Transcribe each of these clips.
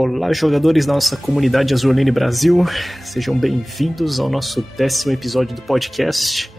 Olá, jogadores da nossa comunidade Azulene Brasil, sejam bem-vindos ao nosso décimo episódio do podcast.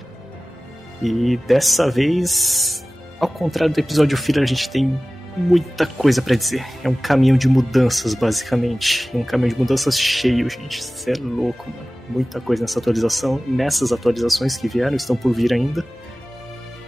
E dessa vez, ao contrário do episódio filler, a gente tem muita coisa para dizer. É um caminhão de mudanças, basicamente. Um caminhão de mudanças cheio, gente. Isso é louco, mano. Muita coisa nessa atualização. Nessas atualizações que vieram, estão por vir ainda.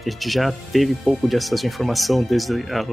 A gente já teve pouco de acesso à informação desde a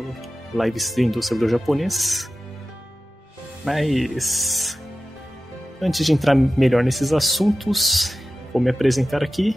live stream do servidor japonês. Mas antes de entrar melhor nesses assuntos, vou me apresentar aqui.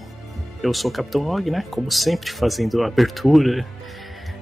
Eu sou o Capitão Nog, né? Como sempre, fazendo abertura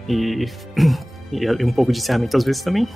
e, e um pouco de encerramento às vezes também.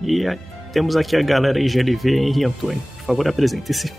E a, temos aqui a galera IGLV Henri Antônio. Por favor, apresente-se.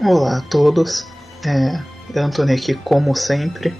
Olá a todos. É Antônio aqui, como sempre.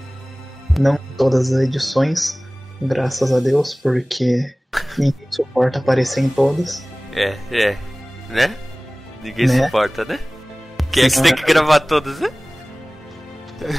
Não todas as edições, graças a Deus, porque ninguém suporta aparecer em todas. É, é. Né? Ninguém né? suporta, né? Quem é que você tem que gravar todas, né?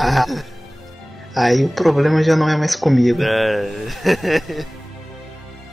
Ah, aí o problema já não é mais comigo. É.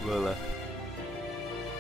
Vamos lá.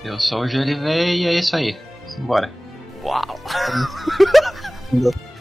Eu sou o Jolivet e é isso aí. Bora. Uau!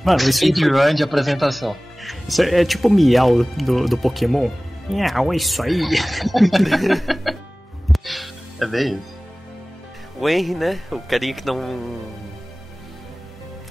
Mano, isso Speedrun de apresentação. Isso é, é tipo miau do, do Pokémon. Miau, é isso aí. é bem isso. O Henry, né? O carinha que não.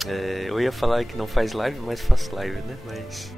É, eu ia falar que não faz live, mas faz live, né? Mas.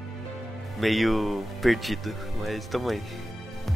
Meio perdido, mas tamo aí.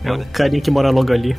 É o carinha que mora logo ali.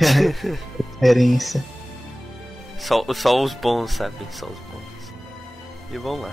Referência. Só, só os bons, sabe? Só os bons. E vamos lá.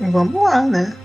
Vamos lá, né?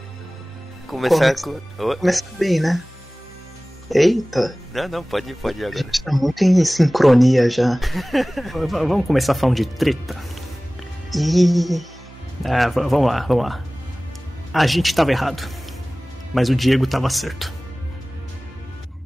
Começar Começa, com. Começa bem, né? Eita! Não, não, pode ir, pode ir agora. A gente tá muito em sincronia já. vamos começar falando de treta? E. Ah, vamos lá, vamos lá. A gente tava errado. Mas o Diego tava certo.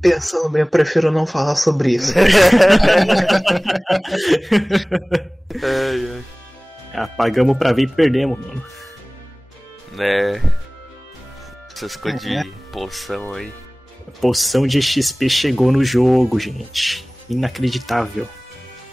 Pensando bem, eu prefiro não falar sobre isso. ai, ai. Ah, pagamos pra ver e perdemos, mano. Né. Essas coisas de poção aí. Poção de XP chegou no jogo, gente. Inacreditável.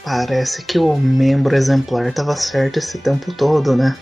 Parece que o membro exemplar tava certo esse tempo todo, né?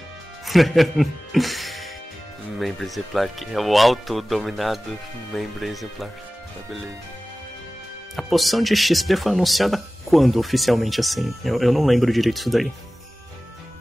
membro exemplar que é o autodominado membro exemplar. Tá beleza. A poção de XP foi anunciada quando oficialmente assim? Eu, eu não lembro direito isso daí.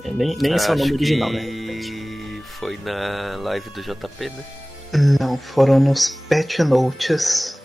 É, nem nem esse é o nome original, né? Foi na live do JP, né? Não, foram nos patch notes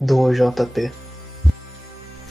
do JP.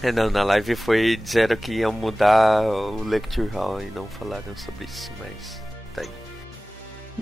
É, não, na live foi disseram que iam mudar o Lecture Hall e não falaram sobre isso, mas tá aí.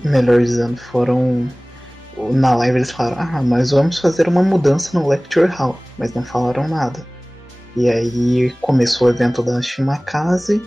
Melhor dizendo, foram. Na live eles falaram, ah, mas vamos fazer uma mudança no Lecture Hall, mas não falaram nada. E aí começou o evento da Shimakaze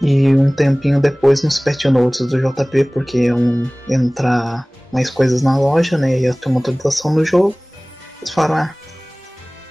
e um tempinho depois nos patch notes do JP, porque iam entrar mais coisas na loja, né? Ia ter uma atualização no jogo. Eles falaram, ah,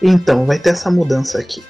então, vai ter essa mudança aqui.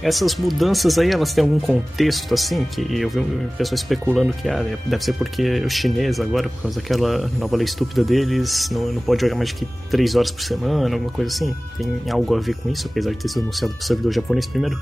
Essas mudanças aí, elas têm algum contexto, assim? Que eu vi pessoas especulando que ah, deve ser porque o chinês agora, por causa daquela nova lei estúpida deles, não, não pode jogar mais de que 3 horas por semana, alguma coisa assim. Tem algo a ver com isso, apesar de ter sido anunciado pro servidor japonês primeiro?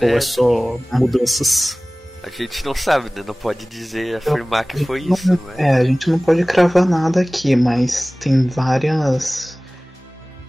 É, Ou é só mudanças? A gente não sabe, né? Não pode dizer, afirmar que foi isso. Mas... É, a gente não pode cravar nada aqui, mas tem várias.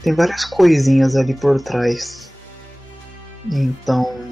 Tem várias coisinhas ali por trás. Então,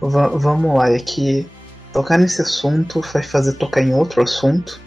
vamos lá, é que tocar nesse assunto vai fazer tocar em outro assunto,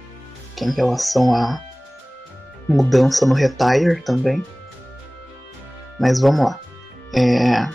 que é em relação à mudança no retire também. Mas vamos lá. É,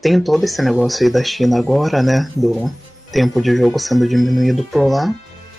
tem todo esse negócio aí da China agora, né? Do tempo de jogo sendo diminuído por lá.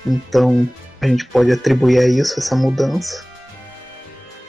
Então a gente pode atribuir a isso essa mudança.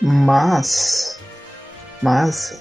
Mas. Mas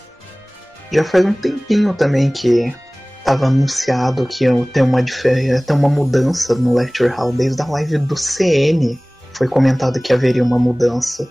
já faz um tempinho também que estava anunciado que ter uma, ter uma mudança no Lecture Hall. Desde a live do CN foi comentado que haveria uma mudança.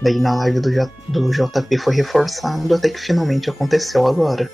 Daí na live do, J, do JP foi reforçado até que finalmente aconteceu agora.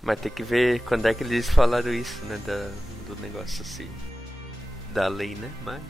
Mas tem que ver quando é que eles falaram isso, né? Da, do negócio assim. Da lei, né? Mas.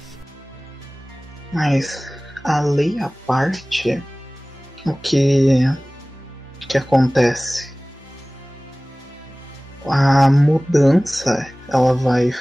Mas a lei à parte, o que, que acontece? A mudança ela vai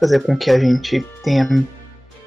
fazer com que a gente tenha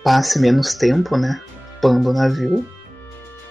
passe menos tempo, né? Pando o navio.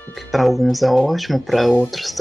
O que para alguns é ótimo, para outros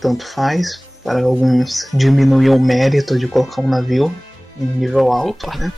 tanto faz. Para alguns diminui o mérito de colocar um navio em nível alto, né?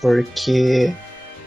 Porque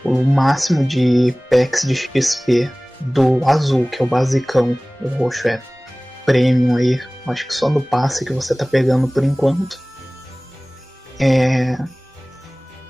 o máximo de packs de XP do azul, que é o basicão, o roxo é premium aí, acho que só no passe que você tá pegando por enquanto. É,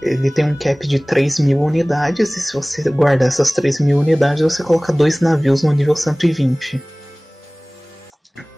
ele tem um cap de 3 mil unidades, e se você guardar essas 3 mil unidades, você coloca dois navios no nível 120.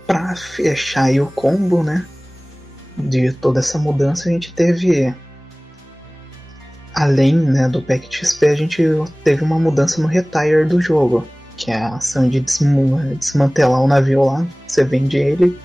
Pra fechar aí o combo, né? De toda essa mudança, a gente teve além né, do pack XP, a gente teve uma mudança no retire do jogo, que é a ação de desmantelar o navio lá. Você vende ele,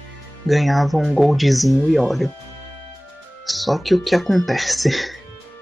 ganhava um goldzinho e óleo. Só que o que acontece?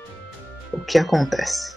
o que acontece?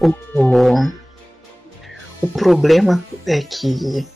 O, o, o problema é que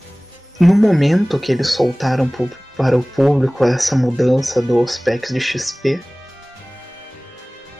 no momento que eles soltaram para o público essa mudança dos packs de XP,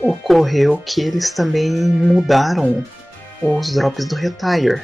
ocorreu que eles também mudaram os drops do Retire.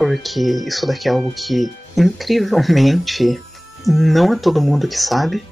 Porque isso daqui é algo que, incrivelmente, não é todo mundo que sabe.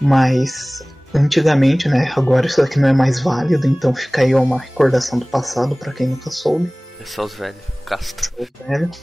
Mas antigamente, né? Agora isso daqui não é mais válido, então fica aí uma recordação do passado para quem nunca soube. É só os velhos, Castro. Os velhos.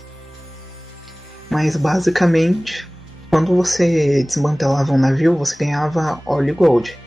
Mas basicamente, quando você desmantelava um navio, você ganhava óleo gold.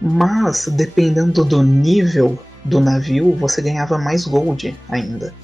Mas, dependendo do nível do navio, você ganhava mais gold ainda.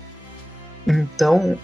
Então,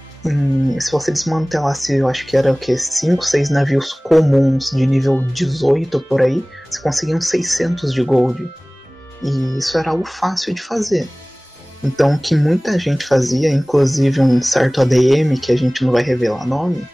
se você desmantelasse, eu acho que era o que? 5, 6 navios comuns de nível 18 por aí, você conseguia uns 600 de gold. E isso era algo fácil de fazer. Então, o que muita gente fazia, inclusive um certo ADM, que a gente não vai revelar nome,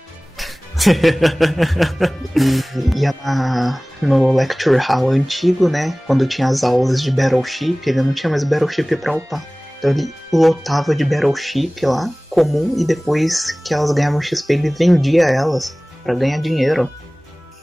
e, ia na, no Lecture Hall antigo, né? Quando tinha as aulas de Battleship, ele não tinha mais Battleship pra upar. Então ele lotava de Battleship lá, comum, e depois que elas ganhavam XP, ele vendia elas para ganhar dinheiro.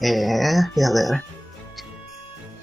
É, galera.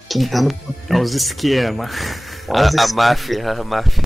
Quem tá no. É os esquema. É a, a máfia, a máfia.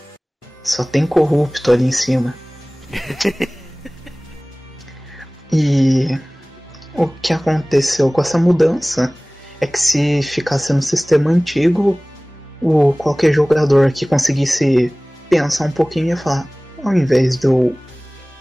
Só tem corrupto ali em cima. e o que aconteceu com essa mudança é que se ficasse no sistema antigo, o qualquer jogador que conseguisse pensar um pouquinho ia falar, ao invés de eu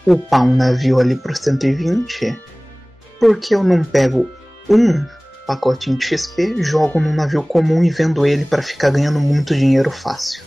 upar um navio ali pro 120, por que eu não pego um pacotinho de XP, jogo num navio comum e vendo ele para ficar ganhando muito dinheiro fácil?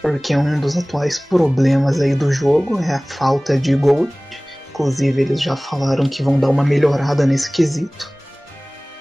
Porque um dos atuais problemas aí do jogo é a falta de gold Inclusive, eles já falaram que vão dar uma melhorada nesse quesito.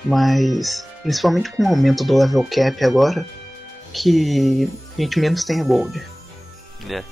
Mas, principalmente com o aumento do level cap agora, que a gente menos tenha gold. É.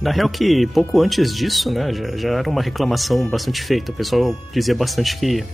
Na real que pouco antes disso, né, já, já era uma reclamação bastante feita. O pessoal dizia bastante que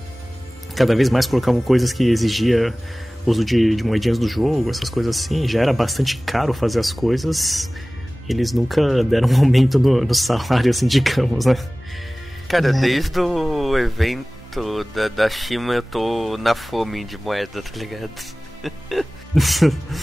cada vez mais colocavam coisas que exigia uso de, de moedinhas do jogo, essas coisas assim. Já era bastante caro fazer as coisas. Eles nunca deram um aumento no, no salário, assim, digamos, né? Cara, né? desde o evento da, da Shima eu tô na fome de moeda, tá ligado?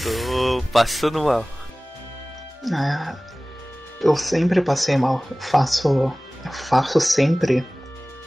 tô passando mal. É, eu sempre passei mal. Eu faço, eu faço sempre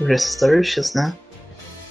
researches, né?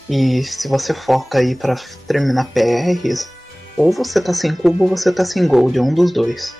E se você foca aí para terminar PRs, ou você tá sem cubo ou você tá sem gold, é um dos dois.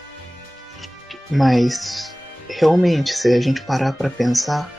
Mas realmente, se a gente parar para pensar,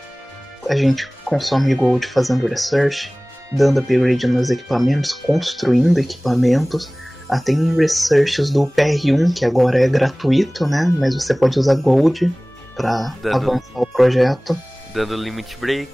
a gente consome gold fazendo research, dando upgrade nos equipamentos, construindo equipamentos. Até em researches do PR1, que agora é gratuito, né? Mas você pode usar gold para avançar o projeto. Dando limit break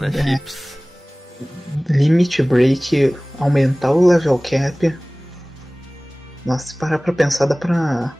nas é, chips. Limit break, aumentar o level cap. Nossa, se parar pra pensar, dá pra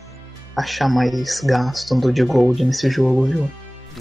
achar mais gasto do de gold nesse jogo, viu?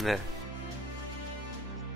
É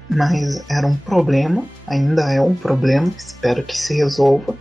mas era um problema, ainda é um problema, espero que se resolva.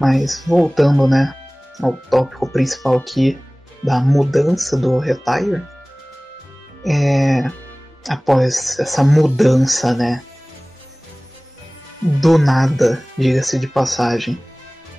Mas voltando, né, ao tópico principal aqui da mudança do Retire, é, após essa mudança, né? Do nada, diga-se de passagem.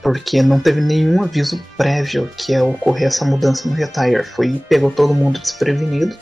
Porque não teve nenhum aviso prévio que ia ocorrer essa mudança no Retire. Foi pegou todo mundo desprevenido.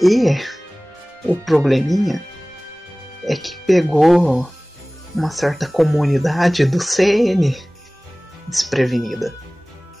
E o probleminha é que pegou uma certa comunidade do CN desprevenida.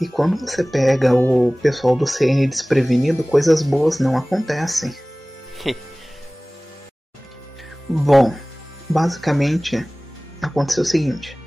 E quando você pega o pessoal do CN desprevenido, coisas boas não acontecem. Bom, basicamente aconteceu o seguinte: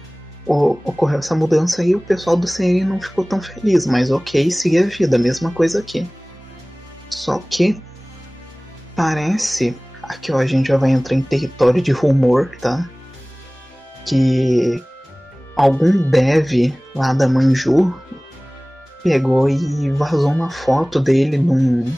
o, ocorreu essa mudança e o pessoal do CN não ficou tão feliz, mas ok, seguir a vida, mesma coisa aqui. Só que parece, aqui ó, a gente já vai entrar em território de rumor, tá? Que algum dev lá da Manju pegou e vazou uma foto dele num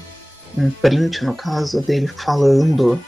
um print, no caso, dele falando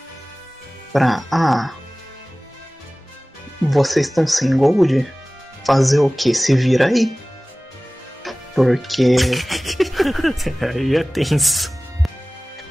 pra ah, vocês estão sem gold? Fazer o que? Se vira aí. Porque. Aí é tenso.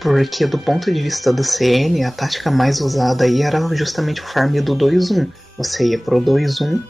Porque do ponto de vista do CN, a tática mais usada aí era justamente o farm do 2-1. Você ia pro 2-1,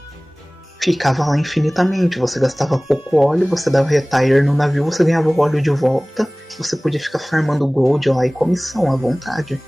ficava lá infinitamente. Você gastava pouco óleo, você dava retire no navio, você ganhava óleo de volta, você podia ficar farmando gold lá e comissão à vontade.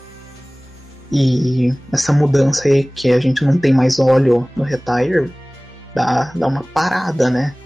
E essa mudança aí que a gente não tem mais óleo no retire dá, dá uma parada, né?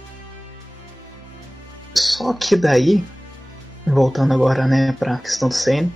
Só que daí, voltando agora, né, pra questão do CN,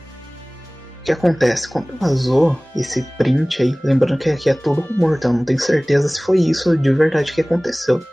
o que acontece? Quando vazou esse print aí, lembrando que aqui é tudo rumor, então não tenho certeza se foi isso de verdade que aconteceu.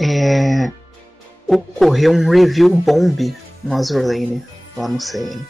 É, ocorreu um review bomb no Azur Lane, lá no CN.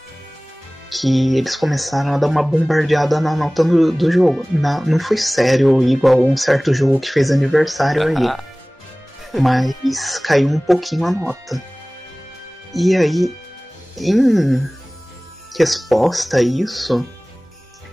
Que eles começaram a dar uma bombardeada na nota do, do jogo. Na, não foi sério, igual um certo jogo que fez aniversário aí. mas caiu um pouquinho a nota. E aí, em resposta a isso,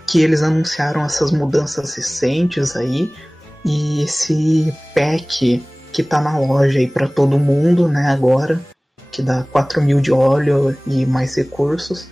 que eles anunciaram essas mudanças recentes aí e esse pack que tá na loja aí para todo mundo, né, agora, que dá 4 mil de óleo e mais recursos.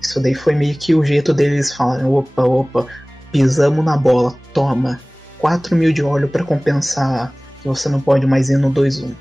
Isso daí foi meio que o jeito deles falarem, opa, opa, pisamos na bola, toma, 4 mil de óleo para compensar que você não pode mais ir no 2-1.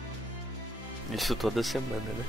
Isso toda semana, né?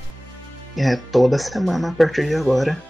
É, toda semana a partir de agora.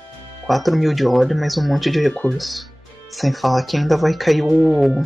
4 mil de óleo, mais um monte de recurso. Sem falar que ainda vai cair o.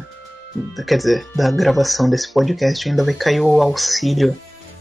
Quer dizer, da gravação desse podcast ainda vai cair o auxílio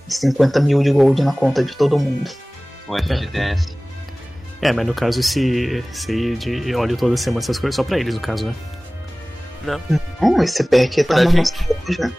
de 50 mil de gold na conta de todo mundo. O FGTS. É, mas no caso, esse, esse aí de óleo toda semana, essas coisas, só pra eles, no caso, né? Não. Não, esse pack tá Pra na gente. nossa loja.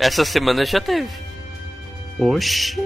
Essa semana já teve. Oxi.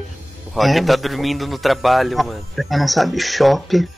O Rock É, tá mas- dormindo no trabalho, mano. Pra quem não sabe, shop,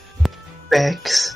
packs.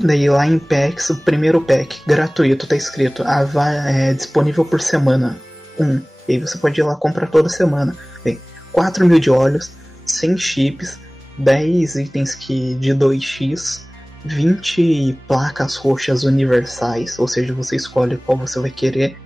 Daí lá em packs, o primeiro pack, gratuito, tá escrito, ah, vai, é disponível por semana. Um. E aí você pode ir lá comprar toda semana. Tem 4 mil de óleos, 100 chips, 10 itens que de 2x, 20 placas roxas universais, ou seja, você escolhe qual você vai querer,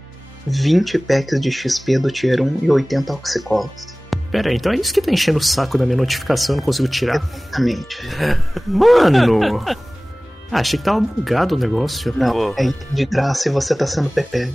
20 packs de XP do Tier 1 e 80 oxicolas. Pera aí, então é isso que tá enchendo o saco da minha notificação, eu não consigo tirar. Exatamente. Mano! Ah, achei que tava bugado o negócio. Não, Pô. é item de graça e você tá sendo pepega.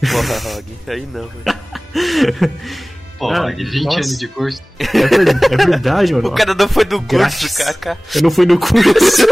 Porra, Rock. Aí não, mano. Pô, Ah, de 20 nossa. anos de curso. É, é verdade, mano. O cara não foi do curso. KK. Eu não fui no curso.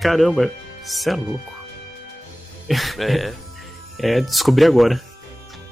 Caramba, você é louco. É. É, descobri agora.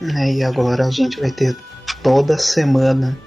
É, e agora a gente vai ter toda semana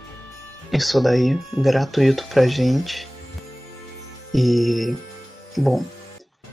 isso daí gratuito pra gente. E bom,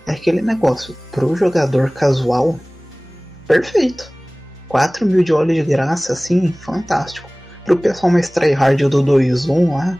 é aquele negócio pro jogador casual, perfeito. 4 mil de óleo de graça, assim, fantástico. Pro pessoal mais tryhard do 2-1 lá,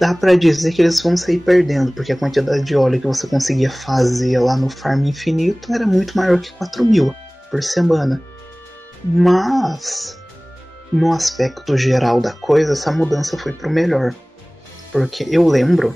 dá pra dizer que eles vão sair perdendo, porque a quantidade de óleo que você conseguia fazer lá no Farm Infinito era muito maior que 4 mil por semana. Mas, no aspecto geral da coisa, essa mudança foi pro melhor. Porque eu lembro,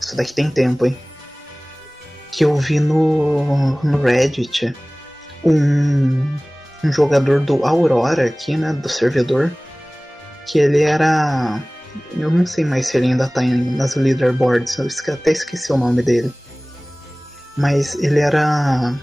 isso daqui tem tempo, hein? Que eu vi no, no Reddit um, um jogador do Aurora aqui, né? Do servidor. Que ele era Eu não sei mais se ele ainda tá em, nas leaderboards, eu até esqueci o nome dele. Mas ele era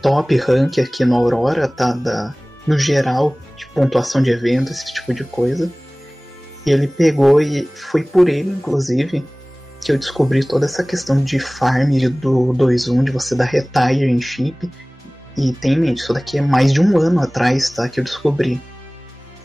top rank aqui no Aurora, tá? Da, no geral, de pontuação de evento, esse tipo de coisa. E ele pegou e foi por ele, inclusive, que eu descobri toda essa questão de farm do 2.1, de você dar retire em chip. E tem em mente, isso daqui é mais de um ano atrás, tá? Que eu descobri.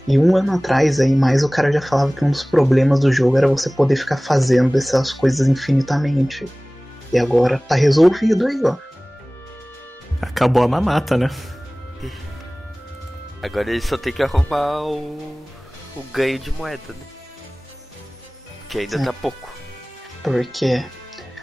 E um ano atrás, aí mais o cara já falava que um dos problemas do jogo era você poder ficar fazendo essas coisas infinitamente. E agora tá resolvido aí, ó. Acabou a mamata, né? Agora ele só tem que arrumar o, o ganho de moeda, né? Que ainda Sim. tá pouco. Porque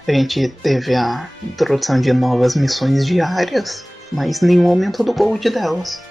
a gente teve a introdução de novas missões diárias, mas nenhum aumento do gold delas.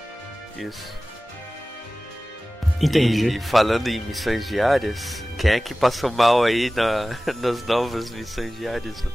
Isso. Entendi. E falando em missões diárias, quem é que passou mal aí na, nas novas missões diárias?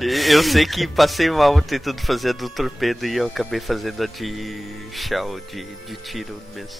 É, eu sei que passei mal tentando fazer a do torpedo e eu acabei fazendo a de shell, de, de tiro mesmo.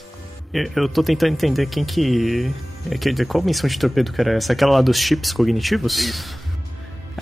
Eu, eu tô tentando entender quem que. é que- Qual missão de torpedo que era essa? Aquela lá dos chips cognitivos? Isso.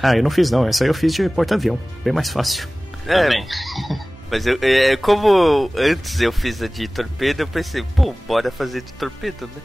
Ah, eu não fiz não. Essa aí eu fiz de porta-avião. Bem mais fácil. É, Também. mas eu, é, como antes eu fiz a de torpedo, eu pensei, pô, bora fazer de torpedo, né?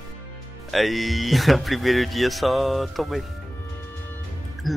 Aí no primeiro dia só tomei.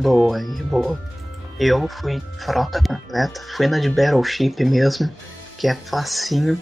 Boa aí, boa. Eu fui frota completa, fui na de Battleship mesmo, que é facinho,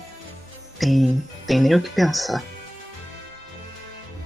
tem, tem nem o que pensar.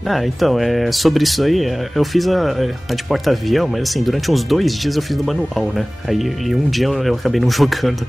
Ah, então, é, sobre isso aí, é, eu fiz a, a de porta-avião, mas assim, durante uns dois dias eu fiz no manual, né? Aí e um dia eu, eu acabei não jogando.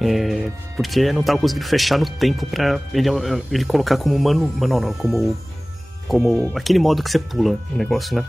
É, porque não tava conseguindo fechar no tempo pra ele, ele colocar como manu, manual, não, como, como aquele modo que você pula o negócio, né?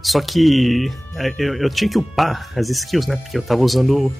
Só que é, eu, eu tinha que upar as skills, né? Porque eu tava usando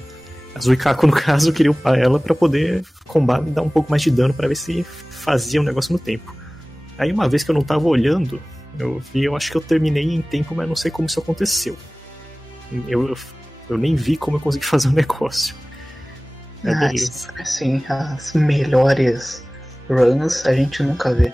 a Zuikaku, no caso, eu queria upar ela pra poder combar e dar um pouco mais de dano pra ver se fazia o negócio no tempo. Aí uma vez que eu não tava olhando, eu vi, eu acho que eu terminei em tempo, mas não sei como isso aconteceu. Eu, eu, eu nem vi como eu consegui fazer o negócio. É Ah, assim, as melhores runs a gente nunca vê.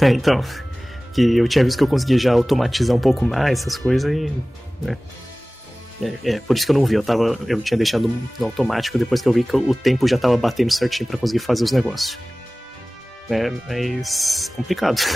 É, então, que eu tinha visto que eu conseguia já automatizar um pouco mais essas coisas e. né, é, é, por isso que eu não vi, eu, tava, eu tinha deixado no automático depois que eu vi que o tempo já tava batendo certinho pra conseguir fazer os negócios. Né, mas. complicado.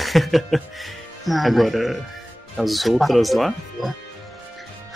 Ah, Agora, as outras lá.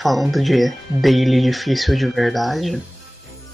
Falando de daily difícil de verdade,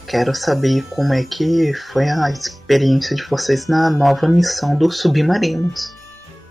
quero saber como é que foi a experiência de vocês na nova missão dos submarinos.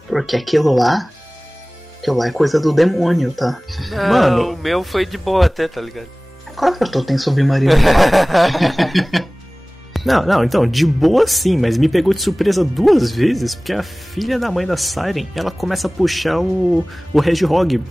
Porque aquilo lá, aquilo lá é coisa do demônio, tá? Não, Mano. o meu foi de boa até, tá ligado? Claro que tu tem submarino lá. Não, não, então, de boa sim, mas me pegou de surpresa duas vezes, porque a filha da mãe da Siren, ela começa a puxar o, o Hedgehog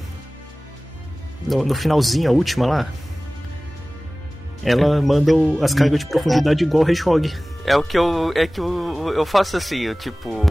no, no finalzinho, a última lá. Ela manda o- as cargas de profundidade igual o Hedgehog. É o que eu. É que eu, eu faço assim, eu tipo.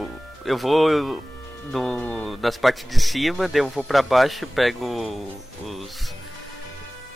Eu vou no, nas partes de cima, daí eu vou pra baixo, pego os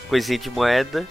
coisinhas de moeda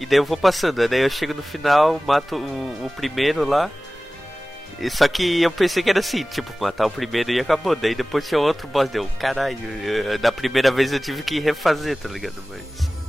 e daí eu vou passando. Daí eu chego no final, mato o, o primeiro lá. Só que eu pensei que era assim, tipo, matar o primeiro e acabou. Daí depois tinha outro boss, deu, caralho, eu- da primeira vez eu tive que refazer, tá ligado? Mas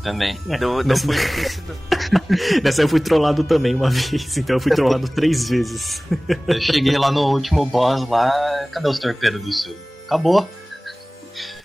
Também. É, não, não nessa, foi difícil não. nessa eu fui trollado também uma vez, então eu fui trollado três vezes. Eu cheguei lá no último boss lá, cadê os torpedos do sul? Acabou.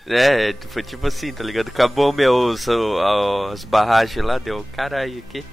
É, foi tipo assim, tá ligado? Acabou meus o- as barragens lá, deu caralho aqui.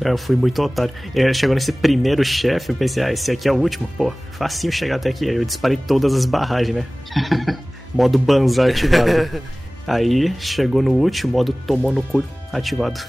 É, Eu fui muito otário. É, chegou nesse primeiro chefe, eu pensei, ah, esse aqui é o último? Pô, facinho chegar até aqui. Aí eu disparei todas as barragens, né? modo banzar ativado. Aí chegou no último, modo tomou no cu ativado.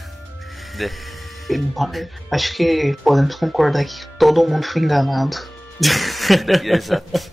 Acho que podemos concordar que todo mundo foi enganado. Exato.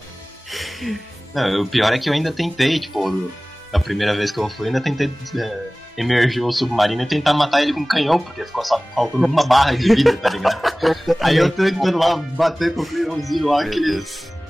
Não, o pior é que eu ainda tentei, tipo, da primeira vez que eu fui, ainda tentei é, emergir o submarino e tentar matar ele com um canhão, porque ficou só faltando uma barra de vida, tá ligado? Aí eu tentando lá bater com o canhãozinho lá, aquele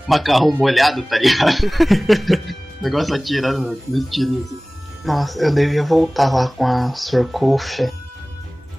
macarrão molhado, tá ligado? o negócio atirando nos tirinhos. assim. Nossa, eu devia voltar lá com a Surcouf.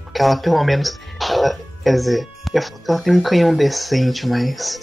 Porque ela pelo menos. Ela, quer dizer, eu ia falar que ela tem um canhão decente, mas.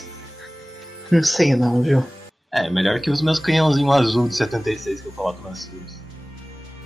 Não sei não, viu? É, melhor que os meus canhãozinhos azul de 76 que eu coloco nas suas.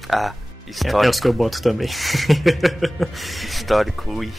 Ah, histórico. é os que eu boto também. Histórico, ui.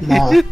Nossa,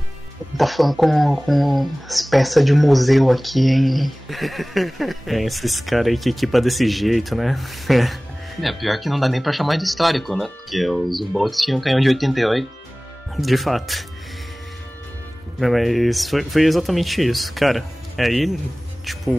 tá falando com, com as peças de museu aqui, hein? É, esses caras aí que equipa desse jeito, né? É, pior que não dá nem pra chamar de histórico, né? Porque os U-Boats tinham um canhão de 88. De fato. Mas foi, foi exatamente isso, cara. Aí, tipo,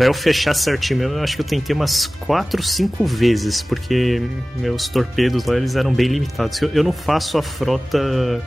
pra eu fechar certinho mesmo, eu acho que eu tentei umas 4, 5 vezes, porque meus torpedos lá eles eram bem limitados. Eu, eu não faço a frota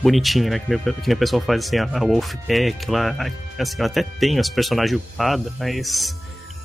bonitinha, né? Que, meu, que pessoal faz assim, a, a Wolfpack lá. Assim, eu até tenho os personagens upados, mas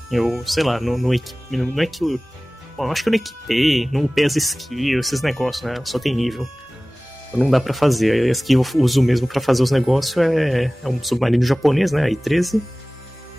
eu, sei lá, não, não, não, não é que eu. Bom, eu acho que eu não equipei, não upei as skills, esses negócios, né? Só tem nível. Não dá pra fazer. As que eu uso mesmo pra fazer os negócios é, é um submarino japonês, né? A I-13.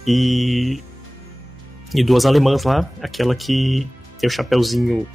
E. E duas alemãs lá. Aquela que tem o chapéuzinho.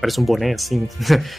Parece um boné assim.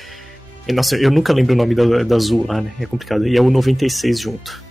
Nossa, eu nunca lembro o nome da, da azul lá, né? É complicado. E é o 96 junto.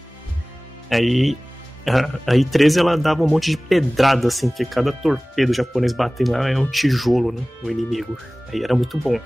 Aí. A, a I-13 ela dava um monte de pedrada, assim, que cada torpedo japonês batendo lá é um tijolo, né? O inimigo. Aí era muito bom.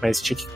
Mas tinha que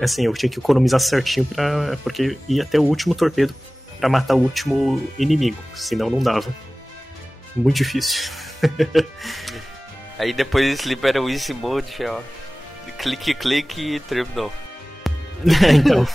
assim, eu tinha que economizar certinho para porque ia até o último torpedo pra matar o último inimigo, senão não dava. Muito difícil. Aí depois libera o Easy Mode, ó. Clique, clique e terminou. então.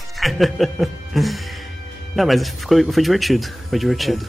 não, mas ficou, foi divertido. Foi divertido.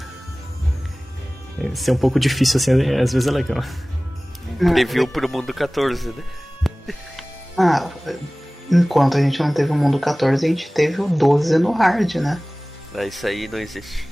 Ser um pouco difícil assim, às vezes é legal. Preview pro mundo 14, né? Ah, enquanto a gente não teve o mundo 14, a gente teve o 12 no hard, né? Ah, Isso aí não existe.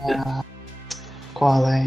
Ah, Qual é?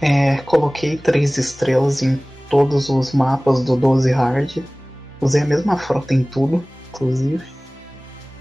É, Coloquei três estrelas em todos os mapas do 12 hard. Usei a mesma frota em tudo, inclusive.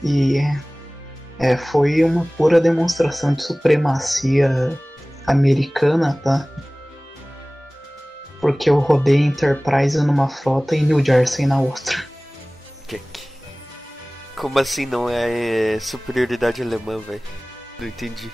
E é, foi uma pura demonstração de supremacia americana, tá? Porque eu rodei Enterprise numa frota e New Jersey na outra. Como assim não é superioridade alemã, velho? Não entendi.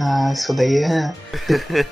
Ah, isso daí é.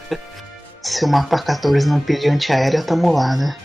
Se o mapa 14 não pedir antiaérea, tamo lá, né?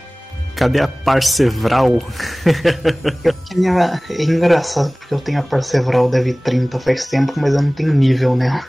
Cadê a Parcevral? É engraçado porque eu tenho a Parcevral Dev 30 faz tempo, mas eu não tenho nível nela.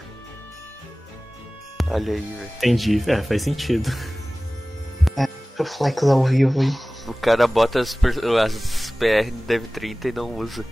Olha aí, velho. Entendi. É, faz sentido. Pro Flex ao vivo aí. O cara bota as, as PR no Dev 30 e não usa.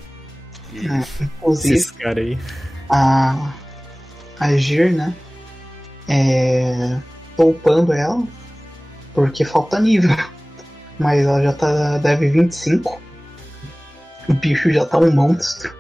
E É, inclusive, Esses caras aí. a. A Gir, né? É. Tô upando ela. Porque falta nível. Mas ela já tá Dev 25. O bicho já tá um monstro.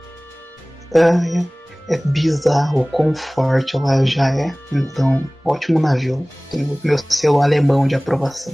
É, é bizarro o quão forte ela já é. Então, ótimo navio. Tem o meu selo alemão de aprovação.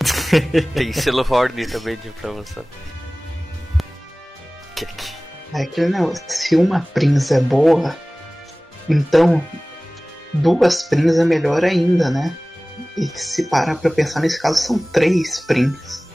tem selo Horn também de que? É aquele negócio, se uma Prince é boa, então duas Prince é melhor ainda, né? E se parar pra pensar nesse caso, são três Prince.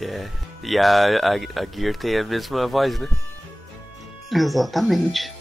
É. E a, a, a Gear tem a mesma voz, né? Exatamente.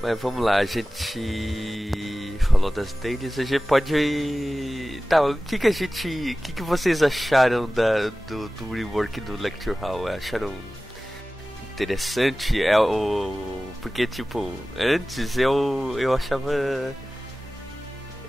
Mas vamos lá, a gente falou das dailies, a gente pode. Tá, o que que a gente. O que que vocês acharam da, do, do rework do Lecture Hall? Acharam interessante? É o. Porque, tipo, antes eu, eu achava.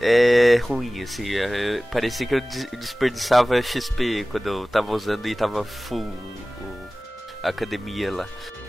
É ruim, assim. é, parecia que eu des- desperdiçava XP quando eu tava usando e tava full o, a academia lá.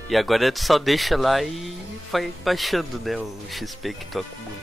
E agora tu só deixa lá e vai baixando, né, o XP que tu acumula.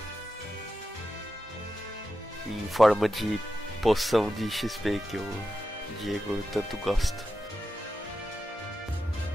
Em forma de poção de XP que o Diego tanto gosta.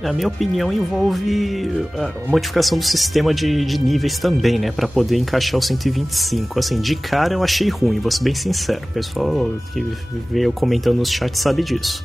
A minha opinião envolve a modificação do sistema de, de níveis também, né? Pra poder encaixar o 125. Assim, de cara eu achei ruim, vou ser bem sincero. O pessoal que veio comentando nos chats sabe disso.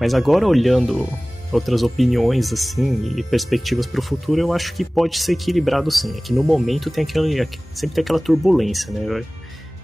Mas agora olhando outras opiniões, assim, e perspectivas pro futuro, eu acho que pode ser equilibrado sim. É que no momento tem aquele. Sempre tem aquela turbulência, né? Eu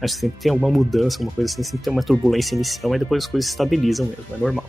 acho que sempre tem alguma mudança, alguma coisa assim, sempre tem uma turbulência inicial, mas depois as coisas se estabilizam mesmo, é normal.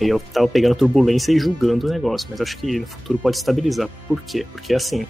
Eu tava pegando turbulência e julgando o negócio, mas acho que no futuro pode estabilizar. Por quê? Porque assim,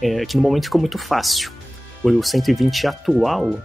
é, que no momento ficou muito fácil. O 120 atual,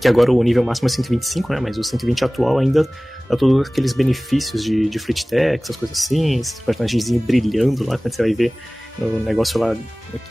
que agora o nível máximo é 125, né? Mas o 120 atual ainda dá todos aqueles benefícios de, de fleet tech, essas coisas assim, esses personagens brilhando lá, quando você vai ver no negócio lá,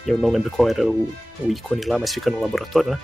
eu não lembro qual era o, o ícone lá, mas fica no laboratório, né?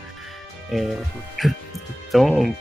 É, então,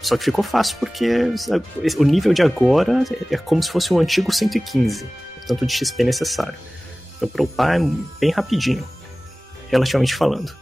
só que ficou fácil porque o nível de agora é como se fosse o antigo 115, tanto de XP necessário. Então, para upar é bem rapidinho, relativamente falando.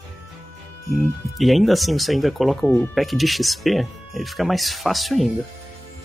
E ainda assim, você ainda coloca o pack de XP, ele fica mais fácil ainda.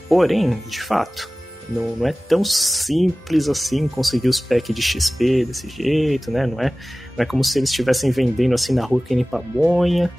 Porém, de fato, não, não é tão simples assim conseguir os packs de XP desse jeito, né? Não é, não é como se eles estivessem vendendo assim na rua que nem pamonha.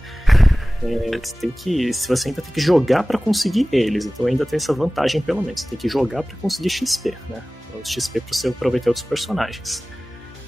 É, você tem que, se você ainda tem que jogar para conseguir eles, então ainda tem essa vantagem pelo menos. Você tem que jogar para conseguir XP, né? Os XP para você aproveitar outros personagens.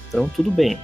Então tudo bem.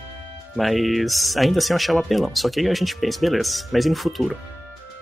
Mas ainda assim eu achava apelão. Só que aí a gente pensa, beleza, mas e no futuro?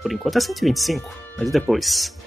Por enquanto é 125, mas e depois?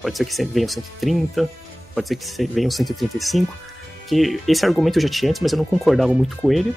Pode ser que venha 130, pode ser que venha 135. Que esse argumento eu já tinha antes, mas eu não concordava muito com ele.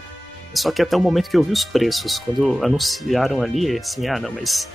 Só que até o momento que eu vi os preços, quando anunciaram ali, assim, ah, não, mas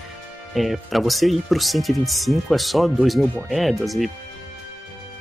é, para você ir para o 125 é só 2 mil moedas e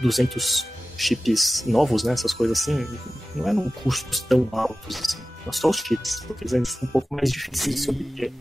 200 chips novos, né? Essas coisas assim, não eram custos tão altos assim. Não só os chips, porque eles ainda são um pouco mais difíceis de obter.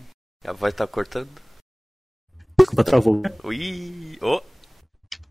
A voz tá cortando? Desculpa, travou. Ui! Oh.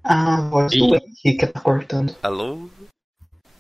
Ah, a voz do Henrique tá cortando. Alô?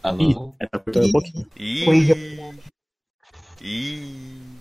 Alô? Ih, é, tá cortando um pouquinho. Ih! Ih!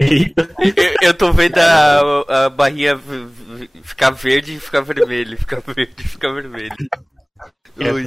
Eita! Eu, eu tô vendo a, a barrinha ficar verde e ficar vermelho, ficar verde e ficar vermelho. É, Ui.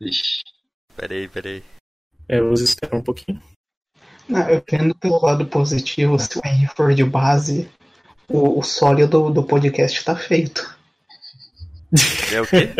Ixi. Peraí, peraí. É, vamos esperar um pouquinho. Não, eu vendo pelo lado positivo, se o Henrique for de base, o, o sólido do, do podcast tá feito. É o quê?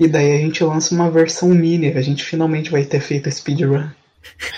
E daí a gente lança uma versão mini, a gente finalmente vai ter feito a speedrun.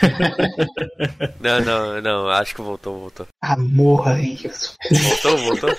Não, não, não, acho que voltou, voltou. Ah, morra, Henrique. Voltou, voltou?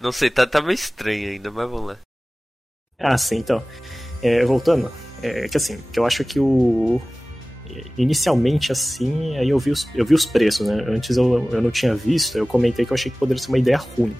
Não sei, tá, tá meio estranho ainda, mas vamos lá. Ah, sim, então. É, voltando, é que assim, que eu acho que o. Inicialmente, assim, aí eu vi os, eu vi os preços, né? Antes eu, eu não tinha visto, eu comentei que eu achei que poderia ser uma ideia ruim.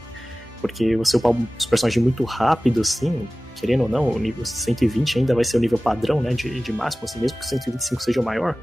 Porque você upar os personagens muito rápido, assim, querendo ou não, o nível 120 ainda vai ser o nível padrão, né? De, de máximo, assim, mesmo que o 125 seja o maior.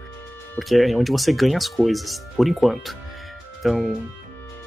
Porque é onde você ganha as coisas, por enquanto. Então,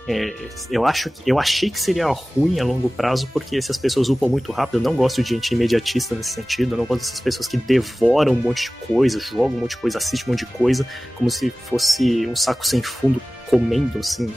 é, eu acho eu achei que seria ruim a longo prazo porque essas pessoas upam muito rápido. Eu não gosto de gente imediatista nesse sentido. Eu não gosto dessas pessoas que devoram um monte de coisa, jogam um monte de coisa, assistem um monte de coisa, como se fosse um saco sem fundo comendo, assim.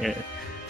É,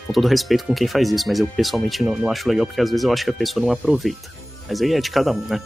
com todo respeito com quem faz isso, mas eu pessoalmente não, não acho legal porque às vezes eu acho que a pessoa não aproveita. Mas aí é de cada um, né?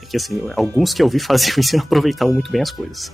É que assim, alguns que eu vi faziam isso e não aproveitavam muito bem as coisas.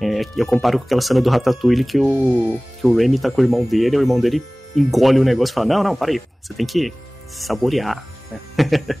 É, eu comparo com aquela cena do Ratatouille que o, que o Remy tá com o irmão dele, o irmão dele engole o negócio e fala: Não, não, para aí, você tem que saborear. Né?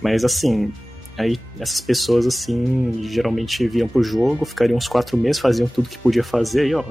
Mas assim, aí essas pessoas assim geralmente viam pro jogo, ficariam uns quatro meses, faziam tudo que podia fazer, aí ó,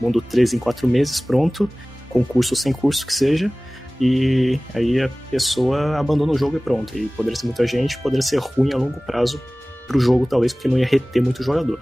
mundo 13 em quatro meses, pronto, com curso ou sem curso que seja. E aí a pessoa abandona o jogo e pronto. E poderia ser muita gente, poderia ser ruim a longo prazo pro jogo, talvez, porque não ia reter muito jogador.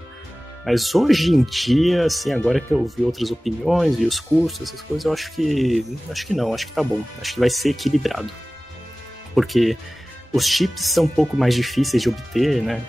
Mas hoje em dia, assim, agora que eu vi outras opiniões, vi os cursos, essas coisas, eu acho que. Acho que não, acho que tá bom. Acho que vai ser equilibrado. Porque os chips são um pouco mais difíceis de obter, né?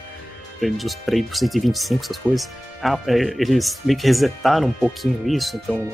Pra ir pro 125, essas coisas. Ah, é, eles meio que resetaram um pouquinho isso, então,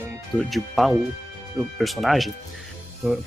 de o, o personagem.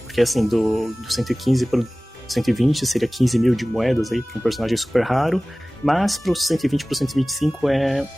Porque assim, do, do 115 pro 120 seria 15 mil de moedas aí para um personagem super raro, mas pro 120 pro 125 é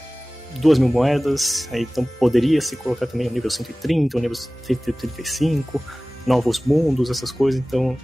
2 mil moedas, aí então poderia se colocar também o nível 130, o nível 135, novos mundos, essas coisas, então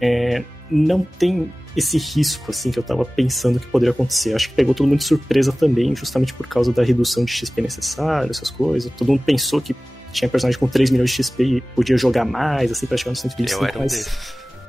é, não tem esse risco assim que eu tava pensando que poderia acontecer. Acho que pegou todo mundo de surpresa também, justamente por causa da redução de XP necessário, essas coisas. Todo mundo pensou que tinha personagem com 3 milhões de XP e podia jogar mais, assim, pra chegar no 125. Eu era um mas...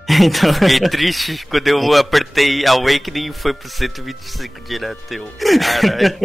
então, Fiquei triste quando eu apertei Awakening e foi pro 125 direto. Eu, caralho.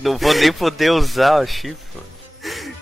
Não vou nem poder usar o chip.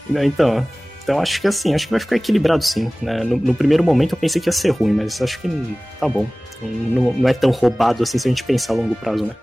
Não, então, Então acho que assim, acho que vai ficar equilibrado sim. Né? No, no, primeiro momento eu pensei que ia ser ruim, mas acho que tá bom. Não, não é tão roubado assim se a gente pensar a longo prazo, né?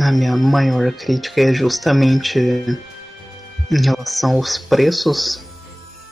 A minha maior crítica é justamente em relação aos preços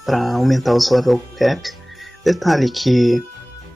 para aumentar os level caps. Detalhe que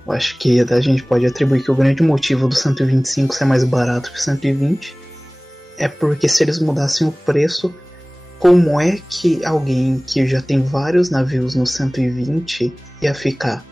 eu acho que a gente pode atribuir que o grande motivo do 125 ser mais barato que o 120 é porque se eles mudassem o preço, como é que alguém que já tem vários navios no 120 ia ficar?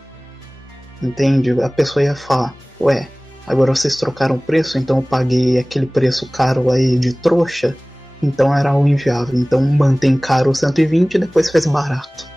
Entende? A pessoa ia falar, ué, agora vocês trocaram o preço, então eu paguei aquele preço caro aí de trouxa, então era o inviável. Então mantém caro o 120 e depois faz barato.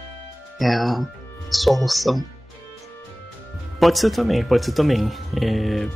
É a solução. Pode ser também, pode ser também. É,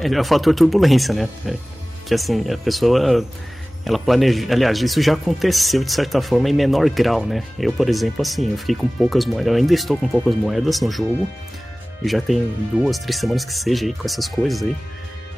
é o fator turbulência, né? É, que assim, a pessoa ela planeja. Aliás, isso já aconteceu de certa forma em menor grau, né? Eu, por exemplo, assim, eu fiquei com poucas moedas. Eu ainda estou com poucas moedas no jogo. Já tem duas, três semanas que seja aí com essas coisas aí.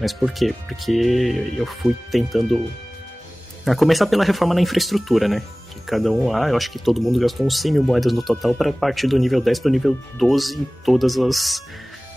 Mas por quê? Porque eu fui tentando. A começar pela reforma na infraestrutura, né? Cada um lá, eu acho que todo mundo gastou uns 100 mil moedas no total para partir do nível 10 para o nível 12 em todas as,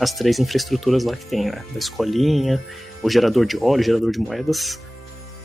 as três infraestruturas lá que tem, né? Da escolinha, o gerador de óleo, o gerador de moedas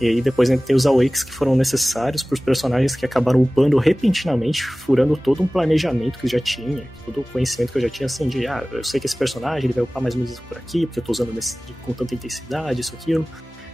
e aí depois ainda tem os awakes que foram necessários para os personagens que acabaram upando repentinamente, furando todo um planejamento que eu já tinha, todo o conhecimento que eu já tinha, assim, de, ah, eu sei que esse personagem ele vai upar mais ou menos por aqui, porque eu estou usando nesse, com tanta intensidade, isso, aquilo.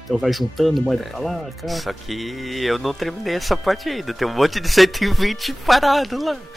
Então vai juntando moeda pra lá, cá. Só que eu não terminei essa parte ainda. Tem um monte de 120 parado lá.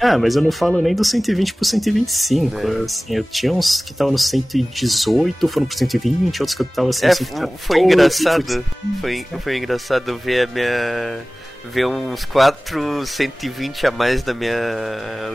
Ah, mas eu não falo nem do 120 pro 125. É. Assim, eu tinha uns que estavam no 118, foram pro 120, outros que eu tava assim, é, 114, Foi engraçado. Foi, foi engraçado ver a minha. Ver uns 4 120 a mais da minha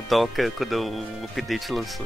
doca quando o update lançou.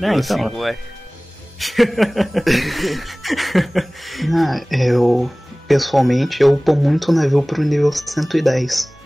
Não, eu, então. Assim, ué. ah, eu pessoalmente eu upo muito navio pro nível 110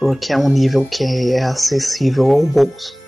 porque é um nível que é acessível ao bolso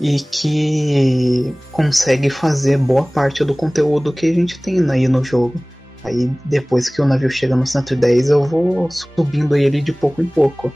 e que consegue fazer boa parte do conteúdo que a gente tem aí no jogo. Aí depois que o navio chega no 110 eu vou subindo ele de pouco em pouco.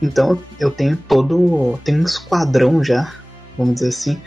Então eu tenho todo. tenho um esquadrão já, vamos dizer assim,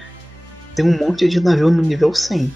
tem um monte de navio no nível 100.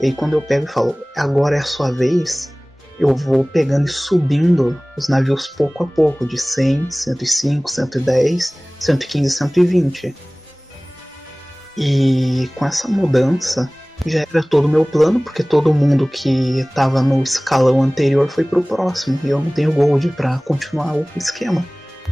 E aí quando eu pego e falo, agora é a sua vez, eu vou pegando e subindo os navios pouco a pouco, de 100, 105, 110, 115, 120. E com essa mudança, já era todo o meu plano, porque todo mundo que estava no escalão anterior foi pro próximo, e eu não tenho gold para continuar o esquema.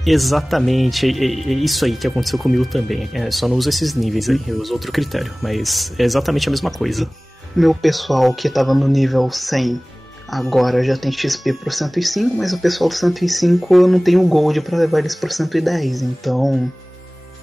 Exatamente, é, é, isso aí que aconteceu comigo também. É, só não uso esses níveis aí, eu uso outro critério, mas é exatamente a mesma coisa. Meu pessoal que estava no nível 100 agora já tem XP pro 105, mas o pessoal do 105 eu não tenho gold para levar eles pro 110, então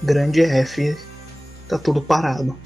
grande F tá tudo parado.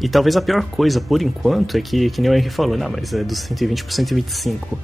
E talvez a pior coisa por enquanto é que, que nem o Henry falou, não, mas é do 120 pro 125.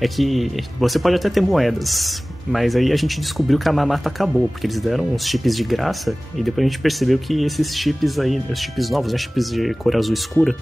É que você pode até ter moedas, mas aí a gente descobriu que a mamata acabou, porque eles deram uns chips de graça, e depois a gente percebeu que esses chips aí, os chips novos, né, chips de cor azul escura,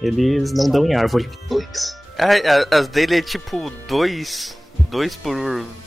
eles não Só dão em árvore. Dois. Ah, as dele é tipo dois, dois por,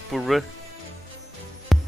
por run.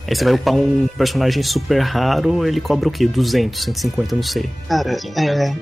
Aí você vai upar um personagem super raro, ele cobra o quê? 200, 150, não sei. Cara, é.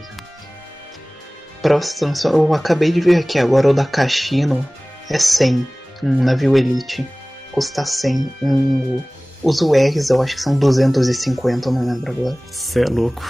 Você eu acabei de ver aqui agora o da Kashino é 100, um navio Elite custa 100. Um, os URs eu acho que são 250, eu não lembro agora. Você é louco.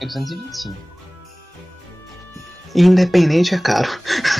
É 225. Independente é caro.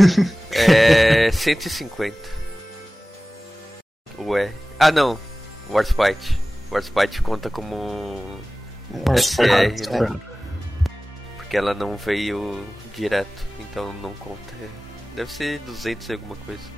é 150. Ué. Ah não. Warspite. Warspite conta como SR, né? Porque ela não veio direto, então não conta. Deve ser 200 e alguma coisa.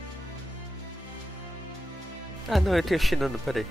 Ah, não, eu tenho chinando, peraí.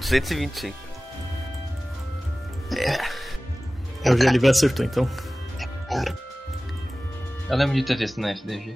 225. É. É o GLV acertou então. Eu lembro de ter visto na FDG.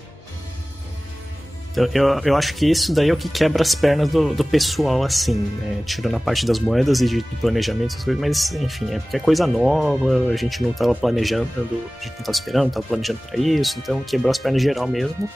Então, eu, eu acho que isso daí é o que quebra as pernas do, do pessoal, assim, né? tirando a parte das moedas e de, de planejamento, essas coisas, mas enfim, é porque é coisa nova, a gente não estava planejando, a gente não estava esperando, estava planejando para isso, então quebrou as pernas geral mesmo.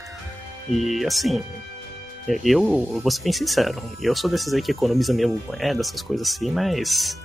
E assim, Eu, eu vou ser bem sincero, eu sou desses aí que economiza mesmo moeda, essas coisas assim, mas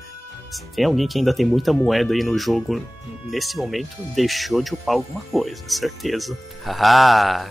se tem alguém que ainda tem muita moeda aí no jogo nesse momento, deixou de upar alguma coisa, certeza. Haha!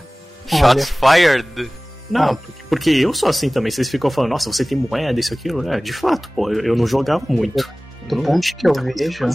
Shots fired! Não, porque, porque eu sou assim também. Vocês ficam falando, nossa, você tem moeda, isso, aquilo. É, de fato, pô, eu, eu não jogava muito. Do Não ponto que eu vejo,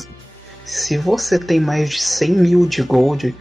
se você tem mais de 100 mil de gold,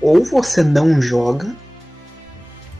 ou você não joga,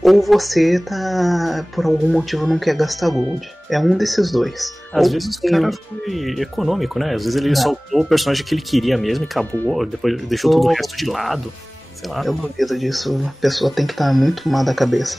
ou você tá, por algum motivo, não quer gastar gold. É um desses dois. Às Ou vezes o cara foi econômico, né? Às vezes ele É. soltou o personagem que ele queria mesmo e acabou, depois deixou todo o Ou- resto de lado. Sei lá. Eu duvido disso. A pessoa tem que estar muito má da cabeça.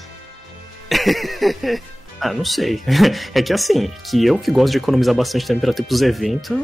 Ah, não sei. É que assim, que eu que gosto de economizar bastante também pra ter pros eventos,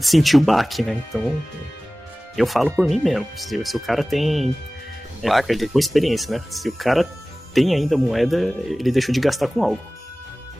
senti o baque, né? Então, eu falo por mim mesmo. Se, se o cara tem. É, porque com experiência, né? Se o cara tem ainda moeda, ele deixou de gastar com algo.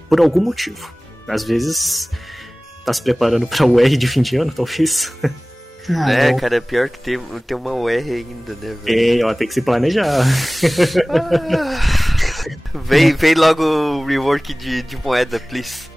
Por algum motivo. Às vezes tá se preparando pra o R de fim de ano, talvez. Ah, É, eu- cara, é pior que tem, tem uma UR ainda, né, velho? Tem, ó, tem que se planejar. Vem, vem logo o rework de, de moeda, please.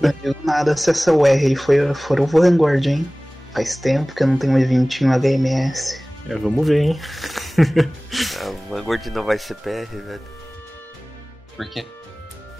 Não deu nada se essa UR aí foi, for o Vanguard, hein? Faz tempo que eu não tenho um eventinho HMS. É, vamos ver, hein? Ah, o Vanguard não vai ser PR, velho. Por quê?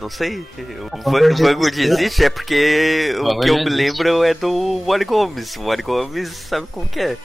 Não sei. O A Van- Vanguard o Vanguard existe. existe é porque o Vanguard que eu me lembro é do Wally Gomes. O Wally Gomes sabe como que é.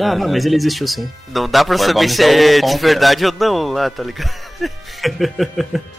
Ah, não, mas ele existiu sim. Não dá pra War saber Gomes se é o é de Conqueror. verdade ou não lá, tá ligado?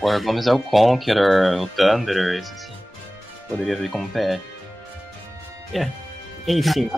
O War Gomes é o Conqueror, o Thunderer, esse sim. Poderia vir como PR. Enfim,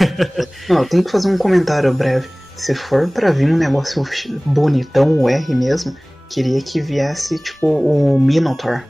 Não, eu tenho que fazer um comentário breve. Se for pra vir um negócio bonitão, o R mesmo, queria que viesse tipo o Minotaur.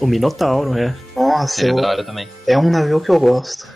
o Minotauro, é. Nossa, eu- é um navio que eu gosto.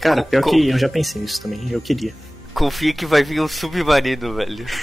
Cara, pior Co- que eu já pensei nisso também, eu queria. Confia que vai vir um submarino, velho.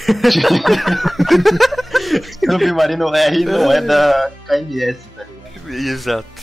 Submarino R não é da KMS, tá ligado? Exato.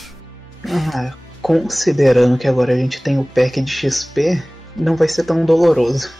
Ah, considerando que agora a gente tem o pack de XP, não vai ser tão doloroso.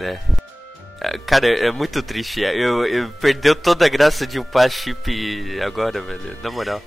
É. Ah, Cara, é muito triste. Eu, eu perdeu toda a graça de upar chip agora, velho. Na moral.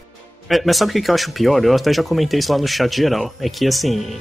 É, Mas sabe o que eu acho pior? Eu até já comentei isso lá no chat geral. É que, assim,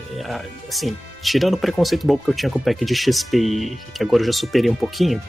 assim tirando o preconceito bobo que eu tinha com o pack de XP e que agora eu já superei um pouquinho,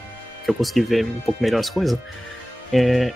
que eu consegui ver um pouco melhor as coisas, é,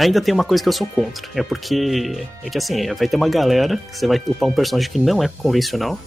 ainda tem uma coisa que eu sou contra. É porque, é que assim, vai ter uma galera, que você vai upar um personagem que não é convencional,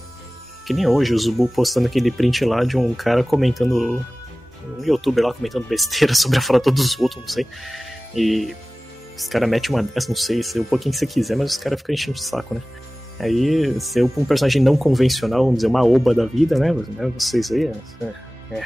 que nem hoje, o Zubu postando aquele print lá de um cara comentando, um youtuber lá comentando besteira sobre a frota dos outros, não sei. E os caras metem uma dessa, não sei, ser um pouquinho que você quiser, mas os caras ficam enchendo o saco, né? Aí, você upa um personagem não convencional, vamos dizer, uma oba da vida, né? Vocês aí. é.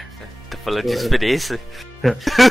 Tá falando de É. experiência?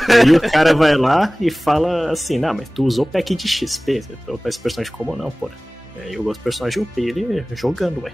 Aí o cara vai lá e fala assim: Não, mas tu usou pack de XP, você upar esse personagem como não, porra. Aí eu gosto do personagem UP, ele jogando, ué.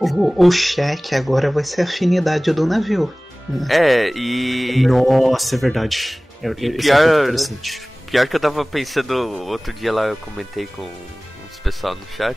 O, o cheque agora vai ser a afinidade do navio. É, e. Nossa, é verdade. É, é pior- interessante. Pior que eu tava pensando outro dia lá, eu comentei com uns pessoal no chat.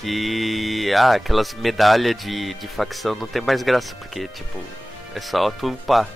Que. Ah, aquelas medalhas de, de facção não tem mais graça, porque, tipo, é só tu upar.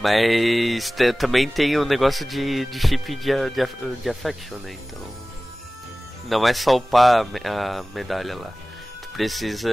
Mas também tem o negócio de, de chip de, de, de affection, né? Então. Não é só upar a, a medalha lá. Tu precisa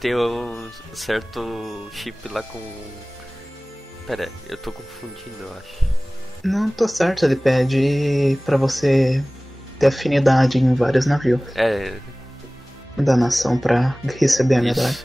ter um certo chip lá com. Pera, eu tô confundindo, eu acho. Não, tô certo, ele pede pra você ter afinidade em vários navios É, da nação pra receber a medalha.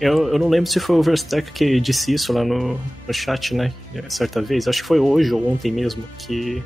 Eu, eu não lembro se foi o Verstack que disse isso lá no, no chat, né? Certa vez. Acho que foi hoje ou ontem mesmo. Que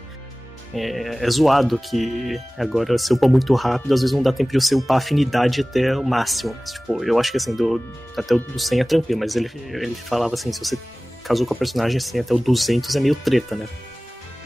é, é zoado que agora você upa muito rápido, às vezes não dá tempo de você upar a afinidade até o máximo. Mas, tipo, eu acho que assim, do, até o do 100 é tranquilo, mas ele, ele falava assim: se você casou com a personagem assim até o 200 é meio treta, né?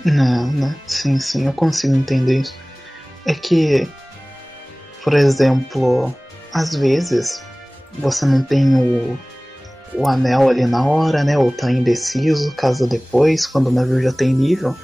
Não, né? Sim, sim, eu consigo entender isso. É que, por exemplo, às vezes você não tem o, o anel ali na hora, né? Ou tá indeciso, casa depois, quando o navio já tem nível.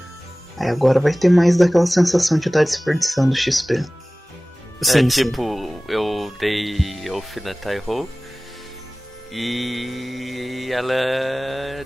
Aí agora vai ter mais daquela sensação de estar desperdiçando XP. é tipo, eu dei Off na Taiho E ela,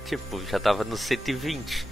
tipo, já tava no 120.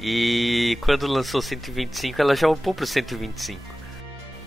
E quando lançou 125, ela já upou pro 125.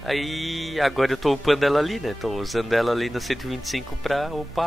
Aí agora eu tô upando ela ali, né? Tô usando ela ali no 125 pra upar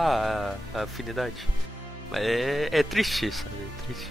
a, a afinidade. É, é triste, sabe? É triste.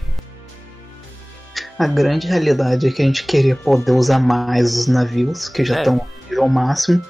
A grande realidade é que a gente queria poder usar mais os navios, que já É. estão no nível máximo,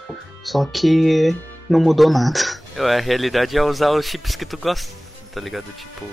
só que não mudou nada. A realidade é usar os chips que tu gosta, tá ligado? Tipo.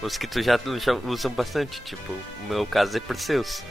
Os que tu já, já usam bastante, tipo, o meu caso é Perseus.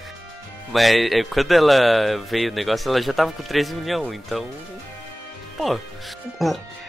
Mas é, quando ela veio o negócio, ela já tava com 13 milhões, então. Pô,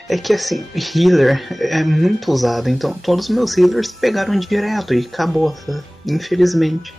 É que assim, healer é muito usado, então todos os meus healers pegaram direto e acabou, sabe? infelizmente.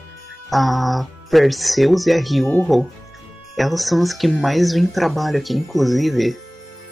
A Perseus e a Ryuho, elas são as que mais vêm trabalho aqui, inclusive.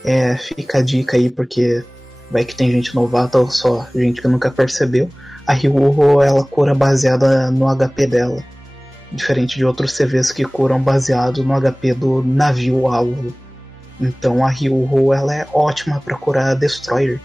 É, fica a dica aí, porque vai que tem gente novata ou só gente que nunca percebeu. A Ryuho, ela cura baseada no HP dela. Diferente de outros CVs que curam baseado no HP do navio alvo. Então a Ryuho ela é ótima para curar Destroyer.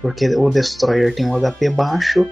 Porque o Destroyer tem um HP baixo,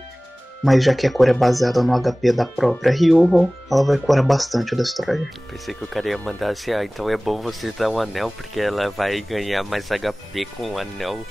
mas já que a cura é baseada no HP da própria Ryuho, ela vai curar bastante o Destroyer. eu pensei que o cara ia mandar assim, ah, então é bom você dar um anel, porque ela vai ganhar mais HP com o anel.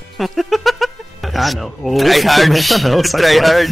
Ah, não. Ou Try hard. não, Try hard.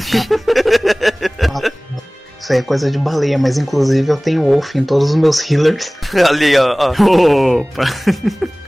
Isso aí é coisa de baleia, mas inclusive eu tenho Wolf em todos os meus healers. Ali, ó, ó. Opa!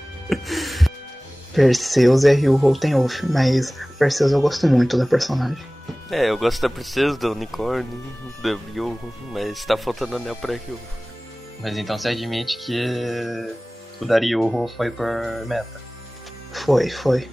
Perseus e a Ryuho tem Wolf, mas Perseus eu gosto muito da personagem. É, eu gosto da princesa, do unicórnio, do Ryu, mas tá faltando anel pra Ryu. Mas então você admite que o Daryuho foi por meta. Foi, foi.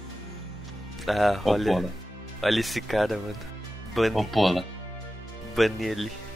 Ah, olha, Pola. olha esse cara, mano. Bane, Pola. bane ele.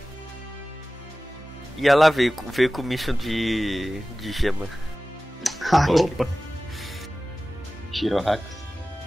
E ela veio, com- veio com mission de, de gema. Ah, Opa! Shirohax.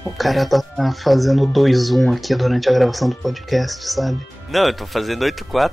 o cara tá fazendo 2-1 aqui durante a gravação do podcast, sabe? Não, eu tô fazendo 8-4.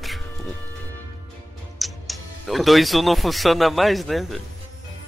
O 2-1 não funciona mais, né? velho?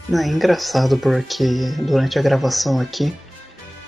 Não, é engraçado porque durante a gravação aqui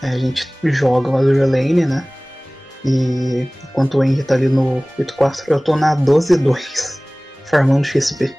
é, a gente joga o Azure Lane, né? E enquanto o Henry tá ali no 8-4, eu tô na 12-2, farmando XP.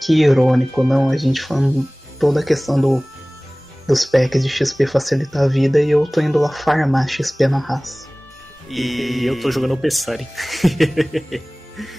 Que irônico, não? A gente falando toda a questão do, dos packs de XP facilitar a vida e eu tô indo lá farmar XP na raça. E, eu tô jogando o Pessari.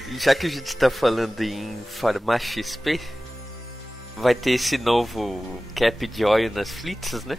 E já que a gente tá falando em farmar XP, vai ter esse novo cap de óleo nas fleets, né?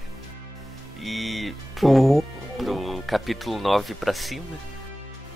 E O, pro capítulo 9 pra cima.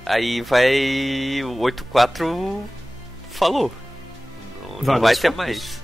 Aí vai. O 8.4 falou. Não, não vai ter mais.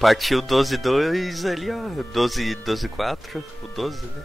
Partiu 12.2 ali, ó. 12, 12.4, o 12, né?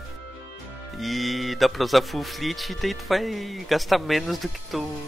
E dá pra usar full fleet e daí tu vai gastar menos do que tu.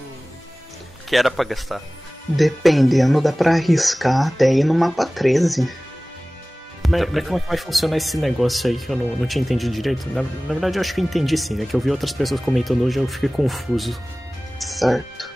que era pra gastar. dependendo, dá pra arriscar até ir no mapa 13. Mas, mas como é que vai funcionar esse negócio aí que eu não, não tinha entendido direito? Na, na verdade, eu acho que eu entendi sim. É que eu vi outras pessoas comentando hoje e eu fiquei confuso. Certo.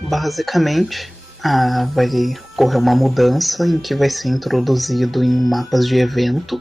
Basicamente, ah, vai ocorrer uma mudança em que vai ser introduzido em mapas de evento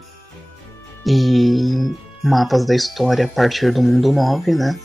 e mapas da história a partir do mundo 9, né?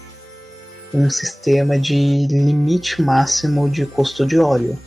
Um sistema de limite máximo de custo de óleo.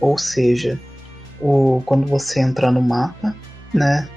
Ou seja, o, quando você entrar no mapa, né?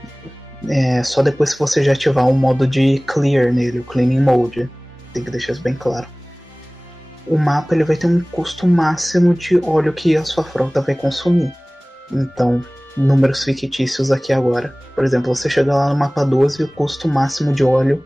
É só depois que você já ativar o modo de clear nele, o cleaning mode. Tem que deixar isso bem claro o mapa ele vai ter um custo máximo de óleo que a sua frota vai consumir. Então, números fictícios aqui agora. Por exemplo, você chega lá no mapa 12 e o custo máximo de óleo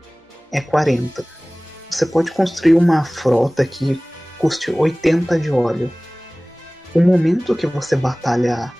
é 40. Você pode construir uma frota que custe 80 de óleo. O momento que você batalhar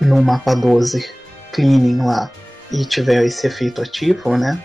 no mapa 12, cleaning lá, e tiver esse efeito ativo, né?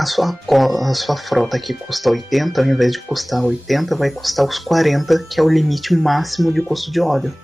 A sua, a sua frota que custa 80, ao invés de custar 80, vai custar os 40, que é o limite máximo de custo de óleo.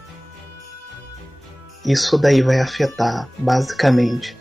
Isso daí vai afetar, basicamente,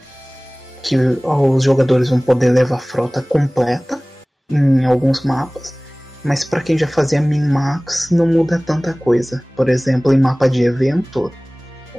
que os jogadores vão poder levar a frota completa em alguns mapas, mas para quem já fazia min-max não muda tanta coisa. Por exemplo, em mapa de evento,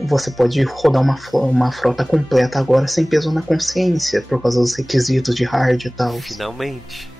você pode rodar uma, uma frota completa agora sem peso na consciência, por causa dos requisitos de hard e tal. Finalmente.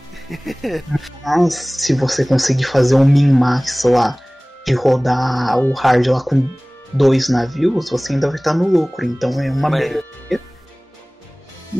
Mas se você conseguir fazer um min-max lá, de rodar o hard lá com dois navios, você ainda vai estar no lucro. Então é uma Mas- melhoria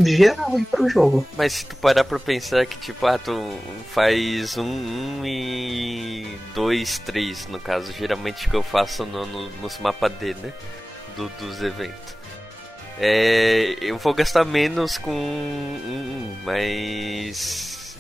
geral aí pro jogo. Mas se tu parar pra pensar que, tipo, ah, tu faz um, um e dois, três, no caso, geralmente que eu faço no, no- nos mapas D, né? Do, dos eventos. É, eu vou gastar menos com um, mas.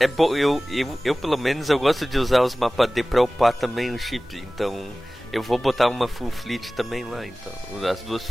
É bom, eu, eu, eu pelo menos eu gosto de usar os mapas D pra upar também o chip, então eu vou botar uma full fleet também lá, então. As duas.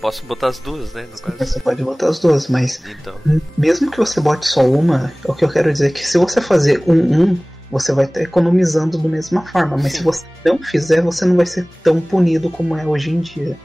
Posso botar as duas, né? Você pode botar as duas, mas Então. mesmo que você bote só uma, o que eu quero dizer é que se você fazer um um, você vai estar economizando da mesma forma. Mas Sim. se você não fizer, você não vai ser tão punido como é hoje em dia.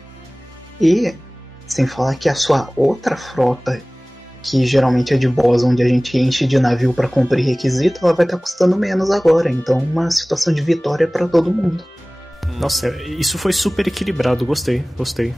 E sem falar que a sua outra frota, que geralmente é de boss, onde a gente enche de navio para cumprir requisito, ela vai estar custando menos agora. Então, uma situação de vitória para todo mundo. Nossa, isso foi super equilibrado, gostei, gostei.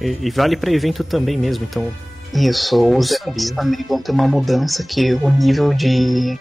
E, e vale pra evento também mesmo, então. Isso, os eventos também vão ter uma mudança que o nível de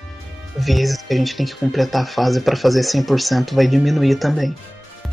vezes que a gente tem que completar a fase para fazer 100% vai diminuir também.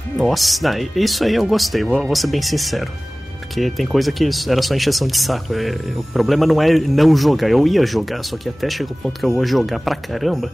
Nossa, não, isso aí eu gostei, vou, vou ser bem sincero. Porque tem coisa que era só encheção de saco. é, o problema não é não jogar, eu ia jogar, só que até chega o ponto que eu vou jogar pra caramba,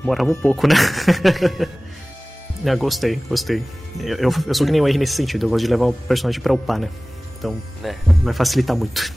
demorava um pouco, né? ah, gostei, gostei. Eu, eu, eu sou que nem o R nesse sentido, eu gosto de levar o personagem pra upar, né? Então Né? vai facilitar muito.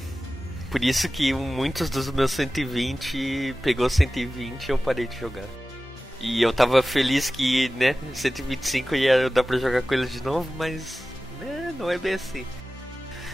Por isso que muitos dos meus 120 pegou 120 e eu parei de jogar. E eu tava feliz que, né, 125 ia dar pra jogar com eles de novo, mas né, não é bem assim.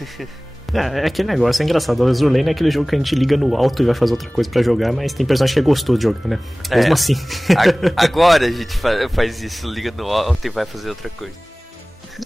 É, é aquele negócio, é engraçado. O Azur Lane é aquele jogo que a gente liga no alto e vai fazer outra coisa pra jogar, mas tem personagem que é gostoso de jogar, né? É. Mesmo assim. A- Agora a gente fa- faz isso, liga no alto e vai fazer outra coisa.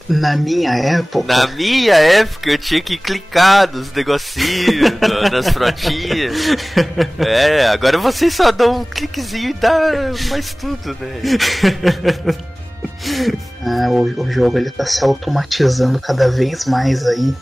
Na minha época, Na minha época eu tinha que clicar nos negocinhos, nas frotinhas. É, agora vocês só dão um cliquezinho e dá, faz tudo, né? ah, o, o jogo ele tá se automatizando cada vez mais aí,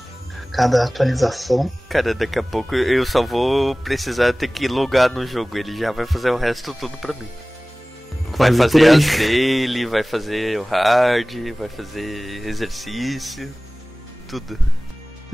cada atualização. Cara, daqui a pouco eu só vou precisar ter que logar no jogo. Ele já vai fazer o resto tudo pra mim. Vai fazer as dele, vai fazer o hard, vai fazer exercício, tudo.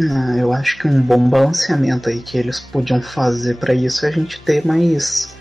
Ah, eu acho que um bom balanceamento aí que eles podiam fazer pra isso é a gente ter mais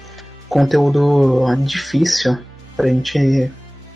conteúdo difícil pra gente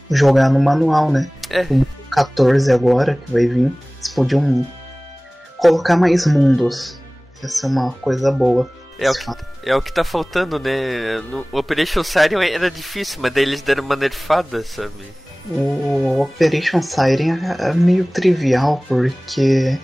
jogar no manual, né? É. O 14 agora que vai vir, eles podiam colocar mais mundos. Essa é uma coisa boa. É o, que, é o que tá faltando, né? No Operation Siren era difícil, mas daí eles deram uma nerfada, sabe? O Operation Siren é meio trivial porque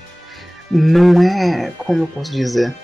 não é. Como eu posso dizer?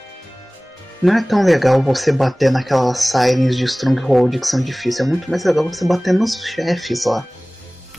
Não é tão legal você bater naquelas sirens de Stronghold que são difíceis. É muito mais legal você bater nos chefes lá.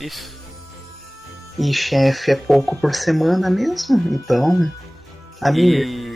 Isso. E chefe é pouco por semana mesmo, então. A mim,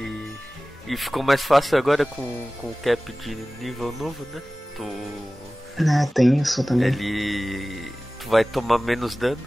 E, ficou mais fácil agora com, com o cap de nível novo, né? Tu, né, tem isso também. ele, tu vai tomar menos dano.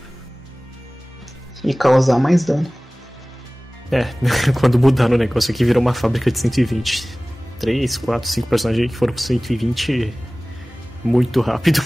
E causar mais dano. É, quando mudaram o negócio aqui, virou uma fábrica de 120. 3, 4, 5 personagens que foram pro 120 muito rápido.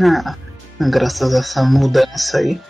Ah, graças a essa mudança aí,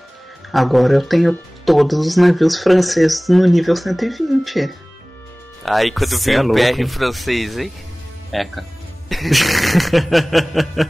agora eu tenho todos os navios franceses no nível 120. Aí quando Cê vem é o louco, PR hein? francês, hein? Eca.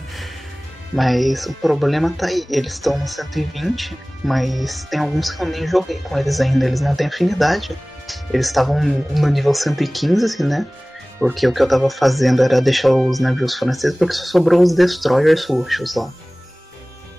Mas o problema tá aí, eles estão no 120, mas tem alguns que eu nem joguei com eles ainda, eles não têm afinidade. Eles estavam no nível 115, né? Porque o que eu tava fazendo era deixar os navios franceses, porque só sobrou os destroyers roxos lá.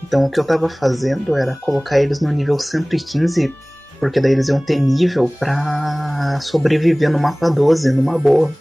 Então o que eu tava fazendo era colocar eles no nível 115, porque daí eles iam ter nível pra sobreviver no mapa 12, numa boa.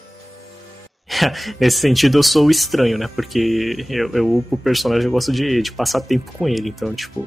Nesse sentido, eu sou o estranho, né? Porque eu, eu upo o personagem, eu gosto de, de passar tempo com ele. Então, tipo.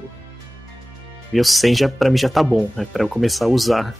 Meu 100 já, pra mim já tá bom, né? Pra eu começar a usar.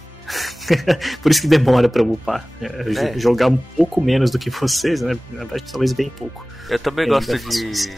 Por isso que demora pra eu upar. É, É. Jogar um pouco menos do que vocês, né? Na verdade, talvez bem pouco. Eu também É, gosto de.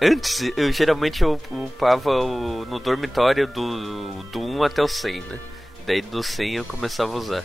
Antes, eu geralmente eu upava o, no dormitório do, do 1 até o 100, né? Daí do 100 eu começava a usar.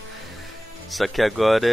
Só que agora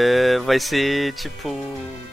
vai ser tipo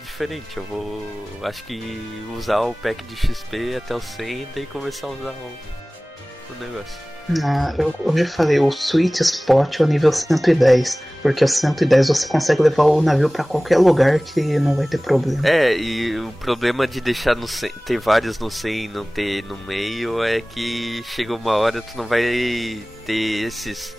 diferente. Eu vou acho que usar o pack de XP até o 100 e daí começar a usar o, o negócio. Ah, eu, eu já falei, o sweet spot é o nível 110, porque o 110 você consegue levar o navio para qualquer lugar que não vai ter problema. É, e o problema de deixar no 100, ter vários no 100 e não ter no meio é que chega uma hora tu não vai ter esses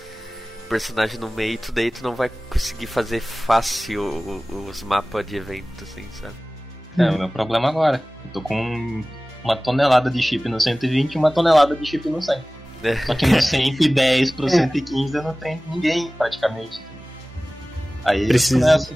personagens no meio, tu daí tu não vai conseguir fazer fácil os mapas de evento, assim, sabe? É, o meu problema agora. Eu tô com uma tonelada de chip no 120 e uma tonelada de chip no 100. É. Só que no 110 pro é. 115 não tem ninguém praticamente. Aí Precisa.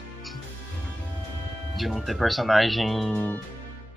de não ter personagem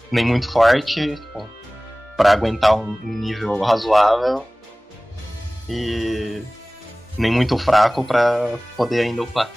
nem muito forte tipo, para aguentar um nível razoável e nem muito fraco para poder ainda upar.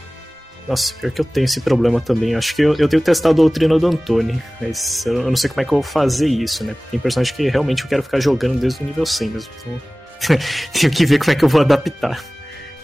Nossa, pior que eu tenho esse problema também. Acho que eu, eu tenho testado a doutrina do Antônio, mas eu, eu, não sei como é que eu vou fazer isso, né? Tem personagem que realmente eu quero ficar jogando desde o nível 100 mesmo. Então Tenho que ver como é que eu vou adaptar.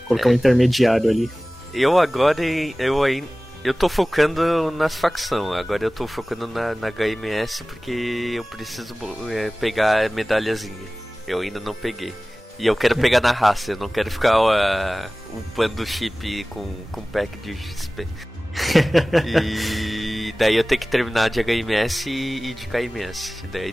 Colocar é. um intermediário ali. Eu agora, eu aí. Eu tô focando nas facções, agora eu tô focando na, na HMS porque eu preciso é, pegar medalhazinha. Eu ainda não peguei. E eu quero pegar na raça, eu não quero ficar uh, upando chip com, com pack de XP. e daí eu tenho que terminar de HMS e de KMS. Daí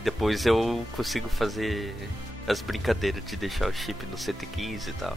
depois eu consigo fazer as brincadeiras de deixar o chip no 115 e tal.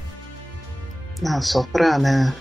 Ah, só pra, né,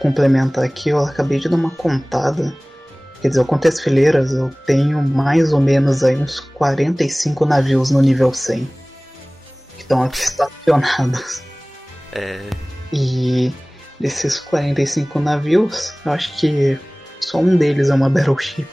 complementar aqui, eu acabei de dar uma contada. Quer dizer, eu contei as fileiras, eu tenho mais ou menos aí uns 45 navios no nível 100. Que estão aqui estacionados. É. E desses 45 navios, eu acho que só um deles é uma Battleship.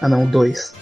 Ah não, dois.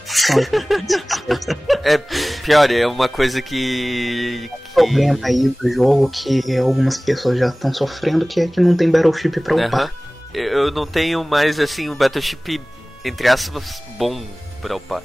é pior, é uma coisa que. que... problema aí do jogo que algumas pessoas já estão sofrendo que é que não tem Battleship pra upar. Eu não tenho mais assim um Battleship entre aspas bom pra upar.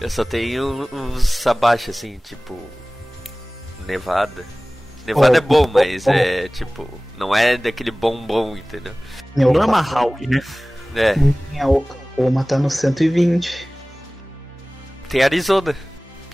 Eu só tenho uns abaixo assim, tipo. Nevada. Nevada oh, é bom, mas oh, oh. é tipo. Não é daquele bom bom, entendeu? Não é uma Hulk, né? É. Minha Oklahoma tá no 120. Tem Arizona.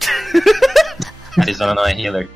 Arizona não é healer.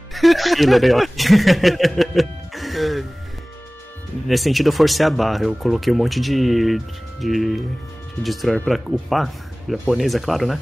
Healer, é ó. Nesse sentido, eu forcei a barra. Eu coloquei um monte de, de, de destroyer pra upar. Japonês, é claro, né?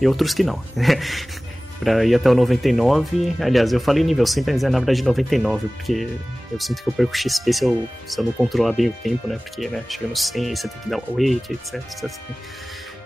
E outros que não. pra ir até o 99. Aliás, eu falei nível 100, mas é na verdade 99, porque eu sinto que eu perco XP se eu, se eu não controlar bem o tempo, né? Porque, né, chega no 100, você tem que dar o wake, etc, etc.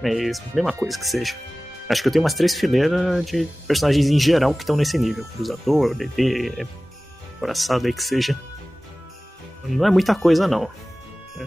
Mas, mesma coisa que seja. Acho que eu tenho umas três fileiras de personagens em geral que estão nesse nível. Cruzador, DD, coraçado aí que seja. Não é muita coisa, não. É.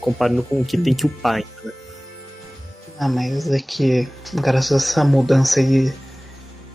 Comparando com o que tem que upar ainda, né? Ah, mas é que, graças a essa mudança aí,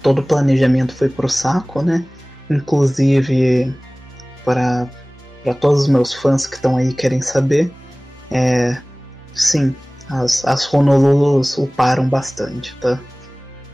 todo o planejamento foi pro saco, né? Inclusive, para, para todos os meus fãs que estão aí querem saber, é. Sim, as, as Honolulus uparam bastante, tá?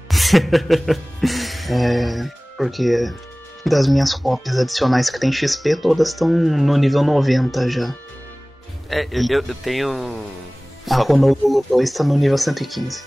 é, porque das minhas cópias adicionais que tem XP, todas estão no nível 90 já. É, eu, eu, tenho. A. Honolulu 2 está no nível 115.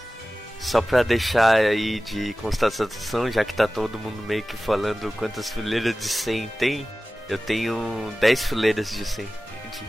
Só pra deixar aí de constatação, já que tá todo mundo meio que falando quantas fileiras de 100 tem, eu tenho 10 fileiras de 100.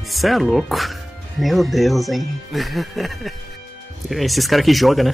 Você é louco. Meu Deus, hein? Esses caras que jogam, né?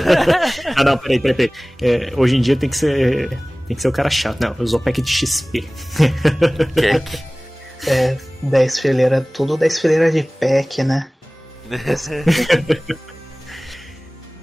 ah, não, peraí, peraí, peraí. É, hoje em dia tem que ser. Tem que ser o cara chato. Não, usou pack de XP. Pack. é, 10 fileiras, tudo 10 fileiras de pack, né?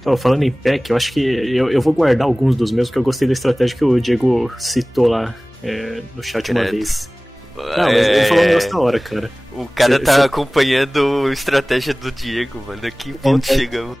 oh, falando em pack, eu acho que eu, eu vou guardar alguns dos meus, que eu gostei da estratégia que o Diego citou lá é, no chat uma vez. Não, mas ele falou um negócio da hora, cara. O cara cê, tá cê... acompanhando a estratégia do Diego, mano. Que ponto é, chegamos.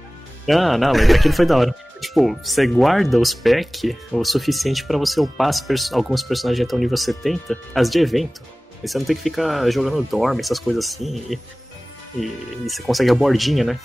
Ah, não, mas aquilo foi da hora. Tipo, você guarda os packs o suficiente para você upar pers alguns personagens até o nível 70, as de evento. E você não tem que ficar jogando dorme, essas coisas assim. E, e, e você consegue a bordinha, né?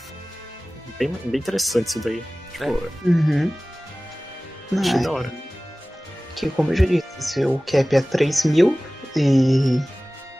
Bem, bem interessante isso daí. Tipo, é. uhum. Achei da hora. que, como eu já disse, se o cap é 3 mil e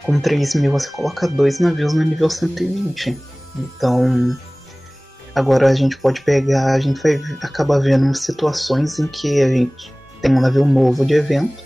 com 3 mil você coloca dois navios no nível 120. Então, agora a gente pode pegar, a gente vai acabar vendo situações em que a gente tem um navio novo de evento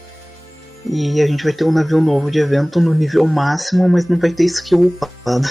e a gente vai ter um navio novo de evento no nível máximo, mas não vai ter skill upado.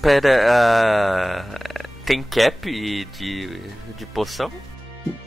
Pera, ah, tem cap de, de poção?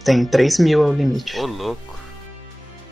Tem 3 mil é o limite. Ô, louco.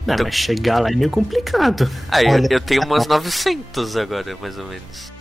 Não, Então- mas chegar lá é meio complicado. Ah, eu, Olha- eu tenho umas 900 agora, mais ou menos.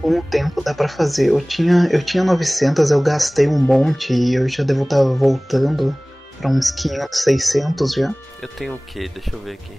Com o tempo dá pra fazer. Eu tinha, eu tinha 900, eu gastei um monte e eu já devo estar voltando pra uns 500, 600 já. Eu tenho o que? Deixa eu ver aqui.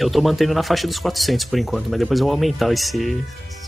Eu tô mantendo na faixa dos 400 por enquanto, mas depois eu vou aumentar esse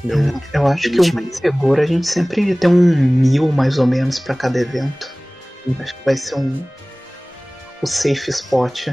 meu. Eu acho que o mais seguro é a gente sempre ter um mil mais ou menos pra cada evento. Acho que vai ser um o safe spot.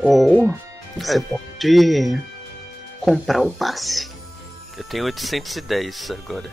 Ou você É. pode comprar o passe, Eu tenho 810 agora.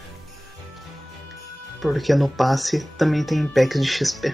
porque no passe também tem packs de XP.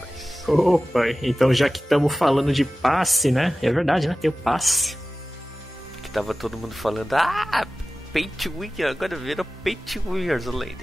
Mas... Opa, então já que estamos falando de passe, né? É verdade, né? Tem o passe. Tava todo mundo falando, ah, pay to win, agora virou pay to win, Lane.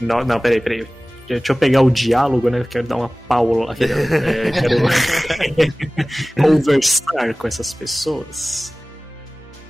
Não, não, peraí, peraí. Deixa eu pegar o diálogo, né? Quero dar uma paula. É, quero conversar com essas pessoas.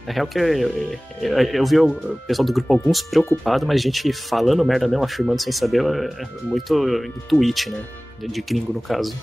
Na real que eu, eu, eu vi o pessoal do grupo alguns preocupado, mas gente falando merda mesmo, afirmando sem saber, é muito em tweet, né? De, de gringo no caso.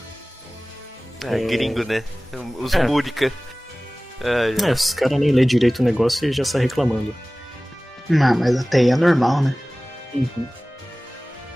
Ah, É. gringo, né? Os É. Múrica. Ai, É, os caras nem lê direito o negócio e já sai reclamando. Não, mas até aí é normal, né? Uhum.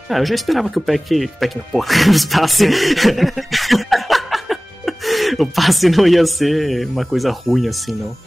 Ah, eu já esperava que o pack. Pack não, porra, os passe. o passe não ia ser uma coisa ruim assim, não.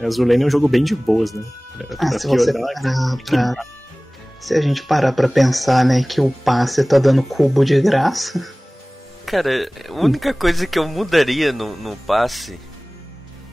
A Zulane é um jogo bem de boas, né? Pra, Ah, pra se piorar, parar pra. Se a gente parar pra pensar, né, que o passe tá dando cubo de graça. Cara, a única coisa que eu mudaria no, no passe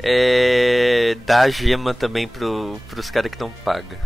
é dar a gema também pro, pros caras que não pagam.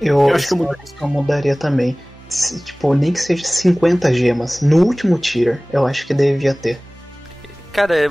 Eu, Eu acho que eu mudaria. eu mudaria também. Se, tipo, nem que seja 50 gemas. No último tier, eu acho que devia ter. Cara, é,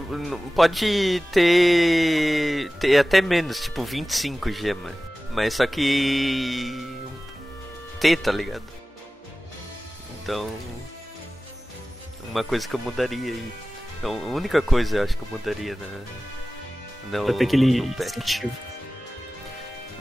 pode ter, ter até menos, tipo 25 gema. Mas só que. Ter, tá ligado? Então. Uma coisa que eu mudaria aí. Então, a única coisa eu acho que eu mudaria na. No, Pra ter aquele incentivo.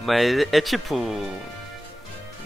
Mas é tipo.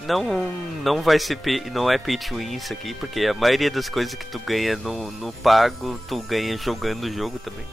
Não, não vai ser pay, não é pay to win isso aqui, porque a maioria das coisas que tu ganha no, no pago, tu ganha jogando o jogo também.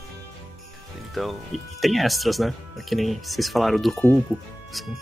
Então. E, tem extras, né? Que nem vocês falaram do cubo. Assim.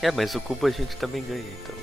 É, mas o cubo a gente também ganha, então.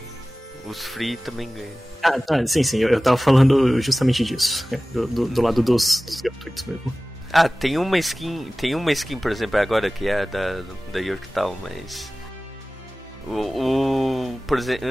Os free também ganham. Ah, tá, sim, sim, eu, eu tava falando justamente disso. né? Do, do, do lado dos, dos gratuitos mesmo. Ah, tem uma skin. Tem uma skin, por exemplo, agora que é a da, da Yorktown, mas. O. o por exemplo.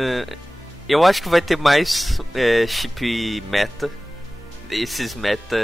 eu acho que vai ter mais é, chip meta. Esses meta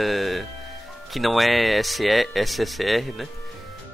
que não é SE, SSR, né?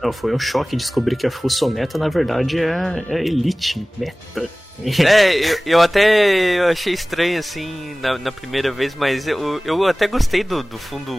Não, foi um choque descobrir que a Fussometa, na verdade, é, é Elite Meta. É, eu, eu até eu achei estranho assim na, na primeira vez, mas eu, eu até gostei do, do fundo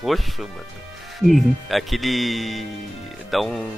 roxo, mano. Uhum. Aquele. dá um,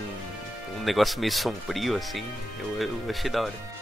um negócio meio sombrio assim. Eu, eu achei da hora.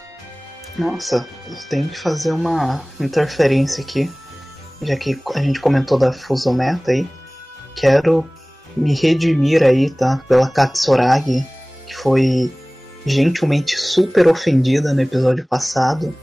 Nossa, eu tenho que fazer uma interferência aqui. Já que a gente comentou da Fusometa aí. Quero me redimir aí, tá? Pela Katsuragi, que foi gentilmente super ofendida no episódio passado.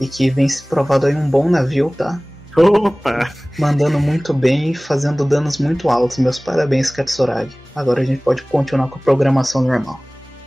E que vem se provado aí um bom navio, tá? Opa! Mandando muito bem e fazendo danos muito altos. Meus parabéns, Katsuragi. Agora a gente pode continuar com a programação normal.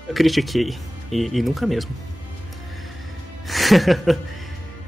Eu critiquei. E, e nunca mesmo.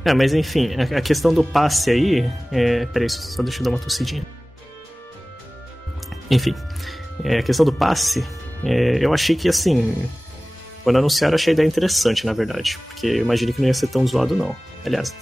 ah, mas enfim, a, a questão do passe aí. É, peraí, só deixa eu dar uma tossidinha. Enfim, é, a questão do passe. é, eu achei que assim. Quando anunciaram, eu achei a ideia interessante, na verdade. Porque eu imaginei que não ia ser tão zoado, não. Aliás,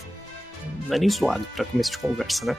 não é nem zoado pra começo de conversa, né?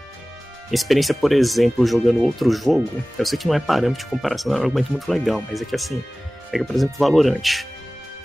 Experiência, por exemplo, jogando outro jogo, eu sei que não é parâmetro de comparação, é um argumento muito legal, mas é que assim, pega por exemplo Valorant.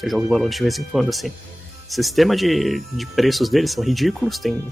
Eu jogo Valorant de vez em quando, assim. O sistema de, de preços deles são ridículos, tem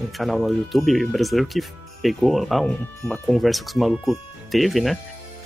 um canal no YouTube brasileiro que pegou lá um, uma conversa que os malucos teve, né?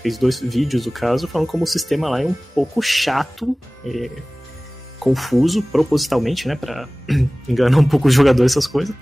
Fez dois vídeos do caso, falando como o sistema lá é um pouco chato, confuso, propositalmente, né? Pra enganar um pouco os jogadores, essas coisas.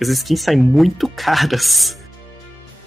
As skins saem muito caras.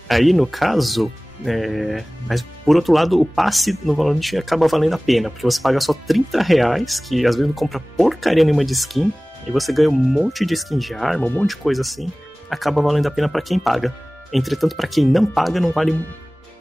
Aí, no caso, é... mas por outro lado, o passe no Valorant acaba valendo a pena, porque você paga só 30 reais, que às vezes não compra porcaria nenhuma de skin, e você ganha um monte de skin de arma, um monte de coisa assim, acaba valendo a pena para quem paga. Entretanto, para quem não paga, não vale.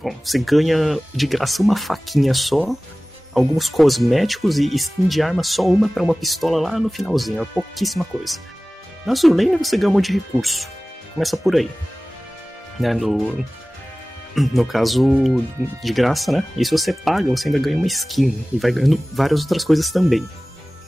Bom, você ganha de graça uma faquinha só, alguns cosméticos e skin de arma, só uma para uma pistola lá no finalzinho, é pouquíssima coisa. Na Zulane você ganha um monte de recurso. Começa por aí. Né, no, no caso de graça, né? E se você paga, você ainda ganha uma skin e vai ganhando várias outras coisas também.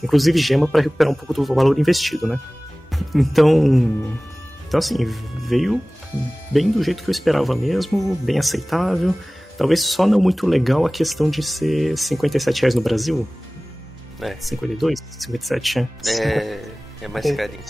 Inclusive gema para recuperar um pouco do valor investido, né? Então, então assim, veio bem do jeito que eu esperava mesmo, bem aceitável. Talvez só não muito legal a questão de ser 57 reais no Brasil. É. 52? 57, é. É, é mais carinho.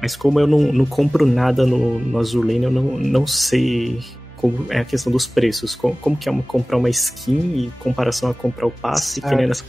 Mas como eu não, não compro nada no, no Azulene, eu não, não sei como é a questão dos preços. Como, como que é comprar uma skin em comparação a comprar o passe, que nem nessa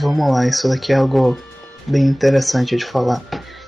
Vamos lá, isso daqui é algo bem interessante de falar.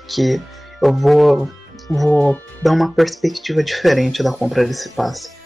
Que eu vou, vou dar uma perspectiva diferente da compra desse passe.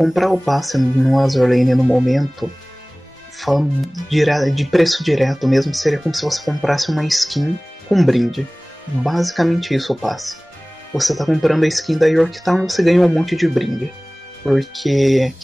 Comprar o passe no Azurlane no momento, falando de preço direto mesmo, seria como se você comprasse uma skin com brinde. Basicamente isso o passe. Você tá comprando a skin da Yorktown e você ganha um monte de brinde. Porque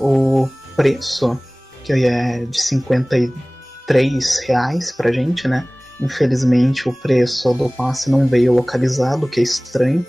o preço, que é de 53 reais pra gente, né? Infelizmente o preço do passe não veio localizado, o que é estranho.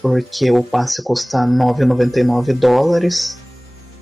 Porque o passe custa 9,99 dólares.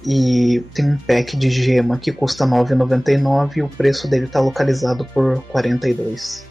E tem um pack de gema que custa 9,99 e o preço dele está localizado por 42.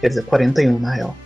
Quer dizer, 41 na real.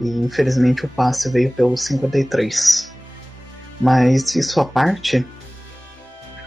E infelizmente o passe veio pelo 53. Mas isso à parte,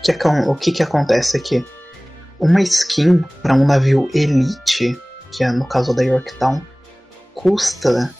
que, o que, que acontece aqui? Uma skin para um navio Elite, que é no caso da Yorktown, custa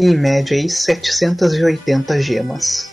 em média aí 780 gemas.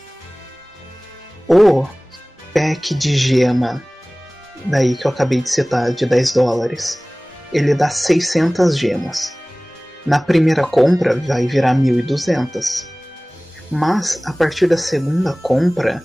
O pack de gema, daí que eu acabei de citar, de 10 dólares, ele dá 600 gemas. Na primeira compra vai virar 1.200. Mas a partir da segunda compra,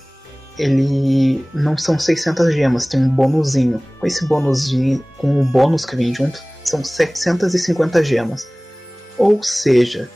ele não são 600 gemas, tem um bônusinho. Com esse bônusinho, com o bônus que vem junto, são 750 gemas. Ou seja,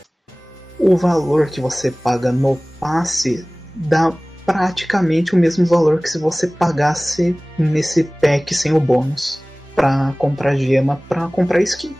o valor que você paga no passe dá praticamente o mesmo valor que se você pagasse nesse pack sem o bônus para comprar gema para comprar skin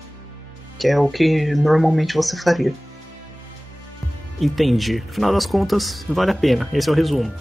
que é o que normalmente você faria. Entendi. No final das contas, vale a pena. Esse é o resumo.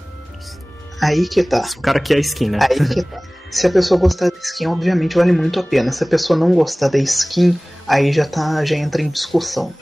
Aí que tá. O cara quer a skin, né? Aí que tá. Se a pessoa gostar da skin, obviamente vale muito a pena. Se a pessoa não gostar da skin, aí já tá, já entra em discussão.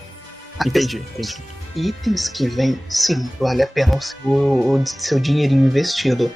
Entendi, entendi. Itens que vem, sim, vale a pena o seu, o seu dinheirinho investido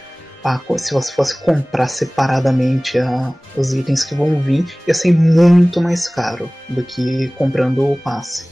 ah, se você fosse comprar separadamente ah, os itens que vão vir, ia ser muito mais caro do que comprando o passe.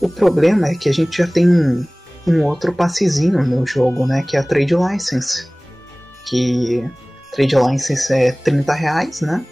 O problema é que a gente já tem um, um outro passezinho no jogo, né? Que é a Trade License. Que Trade License é 30 reais, né?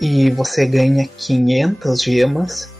E você ganha 500 gemas,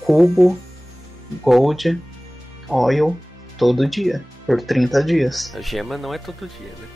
cubo, gold, oil, todo dia, por 30 dias. A gema não é todo dia, né?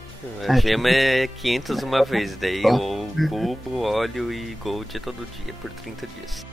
A é. gema é 500 uma vez, daí o cubo, óleo e gold todo dia, por 30 dias.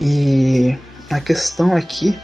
E a questão aqui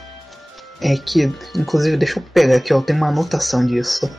é que, inclusive, deixa eu pegar aqui, ó, tem uma anotação disso.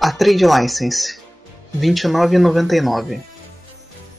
A Trade License, R$29,99.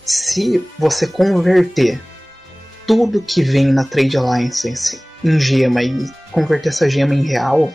Se você converter tudo que vem na Trade License em gema e converter essa gema em real,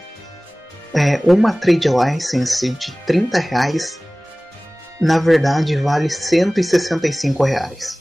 é, uma trade license de 30 reais, na verdade vale 165 reais.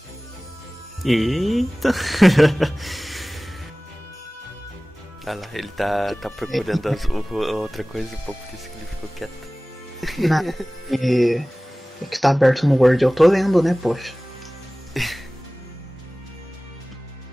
Eita! Olha lá, ele tá, tá procurando as, outra coisa, por isso que ele ficou quieto. Na, e, é que tá aberto no Word, eu tô lendo, né, poxa.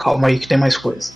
Calma aí que tem mais coisa.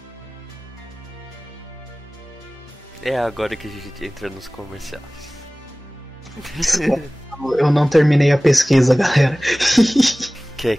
É agora que a gente entra nos comerciais. Eu não terminei a pesquisa, galera. Que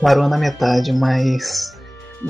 Parou na metade, mas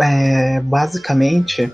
é, basicamente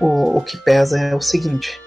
o, o que pesa é o seguinte: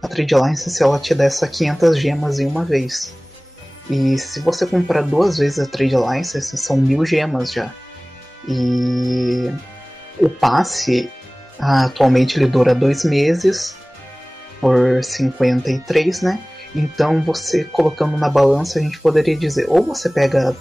a Trade License ela te dá essa 500 gemas em uma vez. E se você comprar duas vezes a Trade License, são mil gemas já. E o passe atualmente ele dura dois meses por 53, né? Então você colocando na balança, a gente poderia dizer, ou você pega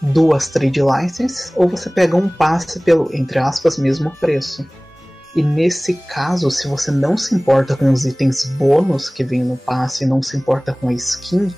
duas trade licenses, ou você pega um passe pelo, entre aspas, mesmo preço. E nesse caso, se você não se importa com os itens bônus que vem no passe e não se importa com a skin,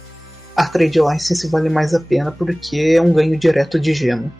a trade license vale mais a pena porque é um ganho direto de gema.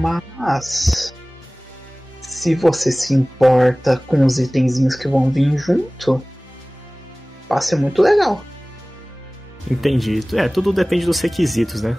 Mas se você se importa com os itenzinhos que vão vir junto, passe é muito legal. Entendi. É, tudo depende dos requisitos, né?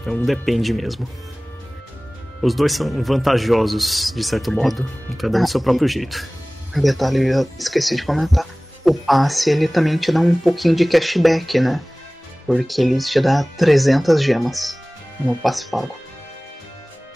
Então depende mesmo. Os dois são vantajosos, de certo modo, em cada um do seu próprio jeito. Um detalhe, eu esqueci de comentar. O passe, ele também te dá um pouquinho de cashback, né? Porque ele te dá 300 gemas no passe pago.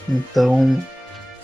Então,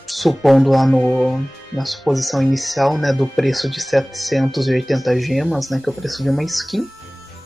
supondo lá no, na suposição inicial, né, do preço de 780 gemas, né, que é o preço de uma skin,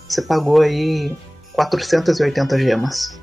você pagou aí 480 gemas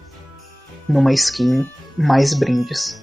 numa skin mais brindes.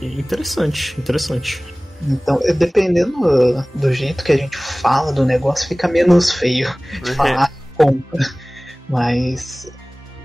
É interessante, interessante. Então, é, dependendo do jeito que a gente fala do negócio, fica menos feio de falar compra. Mas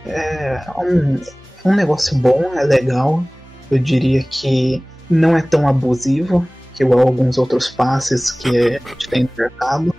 é um, um negócio bom, é legal. Eu diria que não é tão abusivo que igual alguns outros passes que a gente tem no mercado.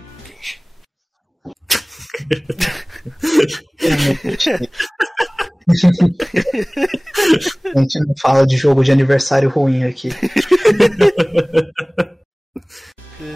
a gente não fala de jogo de aniversário ruim aqui.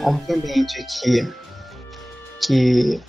Obviamente que, que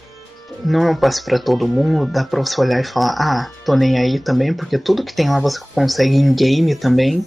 não é um passe para todo mundo, dá pra você olhar e falar, ah, tô nem aí também, porque tudo que tem lá você consegue em game também.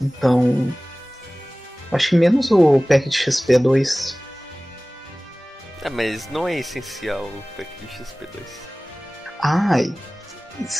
Então. Acho que menos o pack de XP2. É, mas não é essencial o pack de XP2. Ai,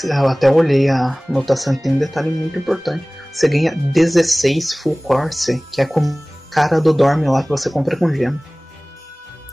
eu até olhei a notação e tem um detalhe muito importante. Você ganha 16 full course, que é com cara do dorme lá que você compra com gema.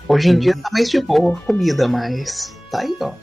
Hoje em dia tá mais de boa a comida, mas tá aí, ó.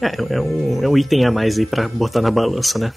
É, é um, é um item a mais aí pra botar na balança, né?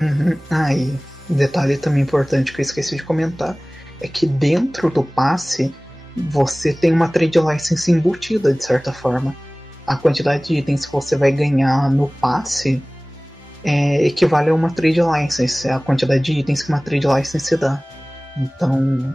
Uhum. Ah, e detalhe também importante que eu esqueci de comentar é que dentro do passe você tem uma trade license embutida de certa forma. A quantidade de itens que você vai ganhar no passe é, equivale a uma trade license, é a quantidade de itens que uma trade license dá. Então,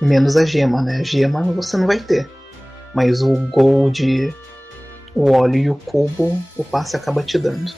menos a gema, né? A gema você não vai ter. Mas o gold, o óleo e o cubo, o passe acaba te dando.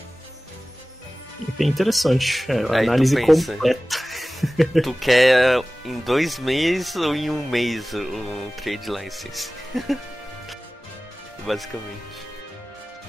Bem interessante. É, análise pensa. completa. Tu quer em dois meses ou em um mês o trade license? Basicamente.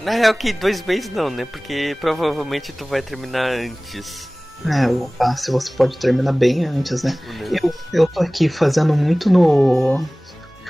Na real que dois meses não, né? Porque provavelmente tu vai terminar antes. É, o passe você pode terminar bem antes, né? negócio. Eu, eu tô aqui fazendo muito no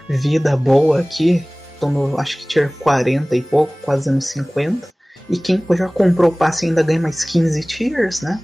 Vida Boa aqui. Tô no, acho que tier 40 e pouco, quase no 50. E quem já comprou o passe ainda ganha mais 15 tiers, né?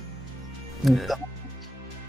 Então,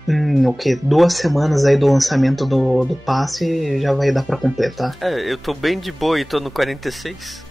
em o que? Duas semanas aí do lançamento do, do passe já vai dar pra completar. É, eu tô bem de boa e tô no 46.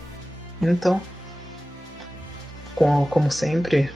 Então, como, como sempre,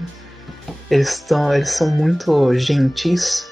eles, tão, eles são muito gentis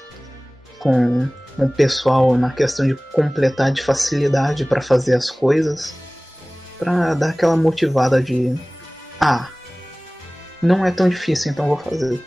com o pessoal na questão de completar de facilidade para fazer as coisas, para dar aquela motivada de ah, não é tão difícil, então vou fazer.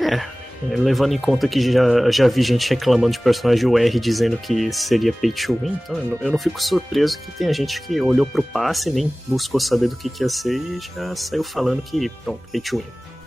É, levando em conta que já, já vi gente reclamando de personagem UR dizendo que seria pay to win, então eu não, eu não fico surpreso que tenha gente que olhou pro passe, nem buscou saber do que, que ia ser e já saiu falando que, pronto, pay to win.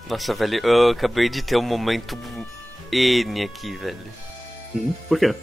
Nossa, velho, eu acabei de ter um momento N aqui, velho. Hum, por quê?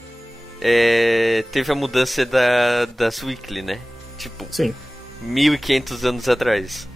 É, teve a mudança da, das Weekly, né? Tipo, Sim. 1500 anos atrás.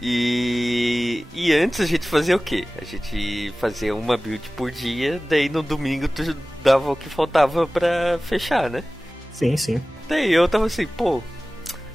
E, e antes a gente fazia o quê? A gente fazia uma build por dia, daí no domingo tu dava o que faltava pra fechar, né? Sim, sim. Daí eu tava assim, pô,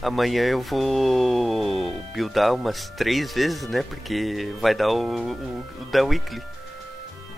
amanhã eu vou buildar umas três vezes, né? Porque vai dar o, o, o da Weekly.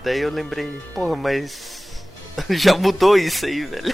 Daí eu lembrei, porra, mas já mudou isso aí, velho.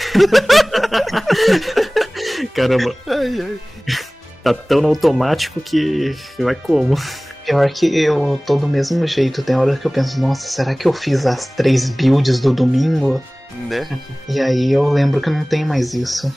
Caramba. Ai, ai. Tá tão no automático que vai como? Pior que eu tô do mesmo jeito. Tem hora que eu penso, nossa, será que eu fiz as três builds do domingo? Né? E aí eu lembro que não tem mais isso.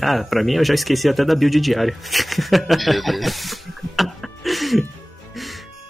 Ah, pra mim eu já esqueci até da build diária. Meu Deus.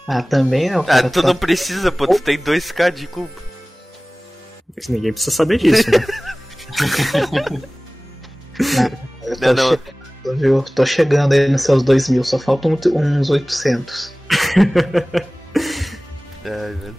Ah, também é o Ah, cara tu tá- não precisa, pô, tu tem 2k de cubo. Mas ninguém precisa saber disso, né? Não, não. chegando, viu? Tô chegando aí nos seus 2 mil, só faltam uns 800. Ai, velho.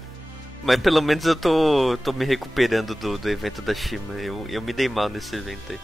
Mas pelo menos eu tô, tô me recuperando do, do evento da Shima. Eu, eu me dei mal nesse evento aí.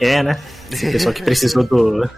É, né? Esse pessoal que precisou do.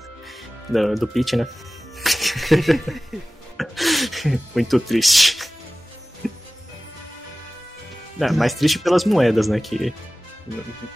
do, do pitch, né? Muito triste. Não, mais triste pelas moedas, né? Que.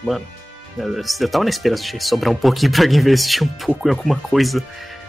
Mano, eu tava na esperança de sobrar um pouquinho pra investir um pouco em alguma coisa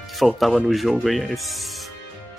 que faltava no jogo aí, mas.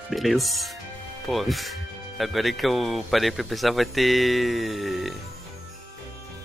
Beleza. Pô, agora que eu parei pra pensar, vai ter.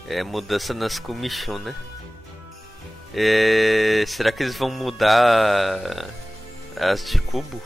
É, mudança nas commission, né? É, será que eles vão mudar as de cubo?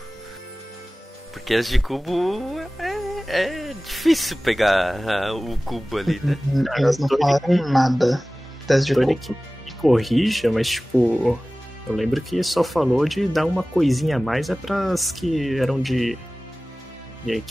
Porque as de cubo é, é difícil pegar ah, o cubo ali, né? Eles não falaram nada. Teste de Tony corpo. que me corrija, mas tipo. Eu lembro que só falou de dar uma coisinha a mais é pras que eram de.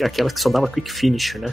Aquelas que só dava quick finish, né?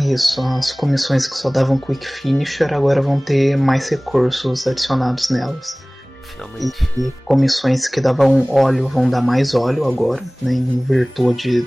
Isso, as comissões que só davam quick finisher agora vão ter mais recursos adicionados nelas. E, Finalmente. e comissões que davam óleo vão dar mais óleo agora, né, em virtude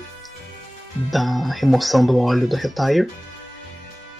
da remoção do óleo do Retire.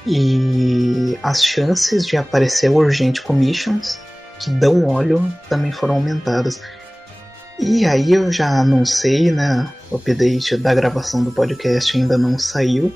E as chances de aparecer urgente commissions que dão óleo também foram aumentadas. E aí eu já não sei, né? O update da gravação do podcast ainda não saiu,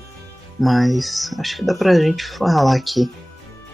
mas acho que dá pra gente falar aqui.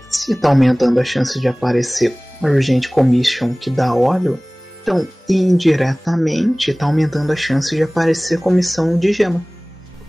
Se tá aumentando a chance de aparecer urgente commission que dá óleo, então indiretamente tá aumentando a chance de aparecer comissão de gema.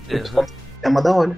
Uhum. gema dá óleo.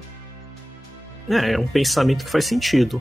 É, é um pensamento que faz sentido.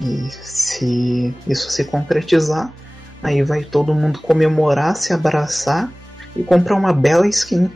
E se isso se concretizar, aí vai todo mundo comemorar, se abraçar e comprar uma bela skin.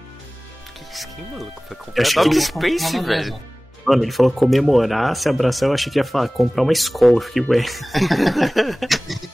Que skin, maluco? Vai Eu comprar acho Dog que- Space, velho. Mano, ele falou comemorar, se abraçar, eu achei que ia falar comprar uma escola. Eu fiquei, ué.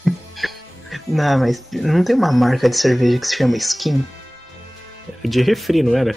Não, mas não tem uma marca de cerveja que se chama Skin? Era de refri, não era?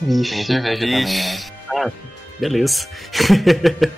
Tem Vixe. cerveja também, né? Ixi. Beleza.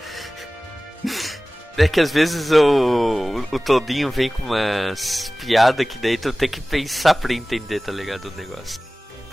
É que às vezes o, o Todinho vem com umas piadas que daí tu tem que pensar pra entender, tá ligado? O negócio.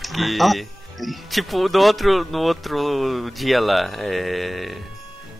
Porque. Ah. Tipo, no outro, no outro dia lá, é,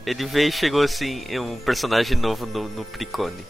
ele veio e chegou assim, um personagem novo no, no Pricone.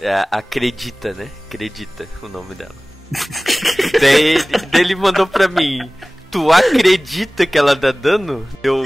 É, acredita, né? Acredita o nome dela. daí, daí ele mandou pra mim: Tu acredita que ela dá dano? Eu.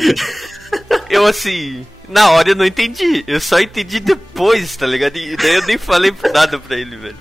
Eu assim. Na hora eu não entendi. Eu só entendi depois, tá ligado? E daí eu nem falei nada pra ele, velho.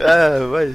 Ah, vai.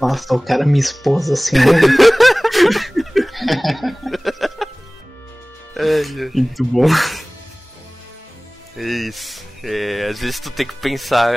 Nossa, o cara me expôs assim. né? Muito bom. É Isso. É, às vezes tu tem que pensar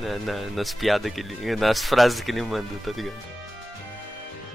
na- na- nas piadas que ele. nas frases que ele manda, tá ligado?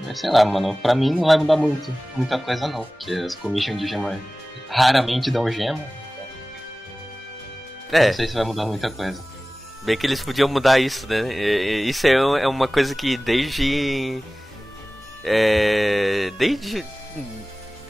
Mas sei lá, mano, pra mim não vai mudar muito, muita coisa não, porque as commission de gema raramente dão gema, É, não sei se vai mudar muita coisa. bem que eles podiam mudar isso, né? Isso é, é uma coisa que desde. É, desde.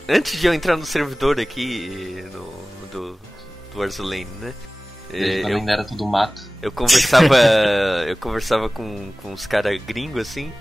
Antes de eu entrar no servidor aqui, no, do, do Arzulane, né? É, Desde eu, ainda era tudo mato. Eu conversava. eu conversava com, com os caras gringos assim.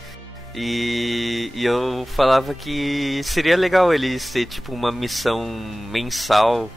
E, e eu falava que seria legal eles ter tipo uma missão mensal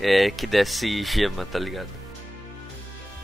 é, que desse gema, tá ligado?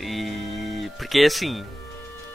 E. Porque assim.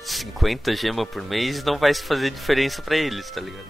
50 gemas por mês, não vai fazer diferença para eles, tá ligado?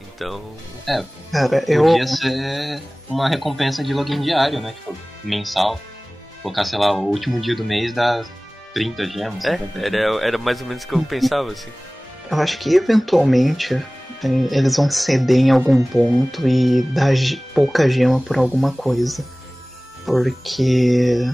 Então. É, Cara, eu. podia ser uma recompensa de login diário, né? Tipo, mensal. Colocar, sei lá, o último dia do mês dá 30 gemas. É, 50 era, gemas. era mais ou menos o que eu pensava, assim. Eu acho que eventualmente eh, eles vão ceder em algum ponto e dar pouca gema por alguma coisa. Porque.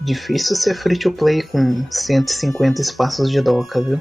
Difícil ser free to play com 150 espaços de doca, viu?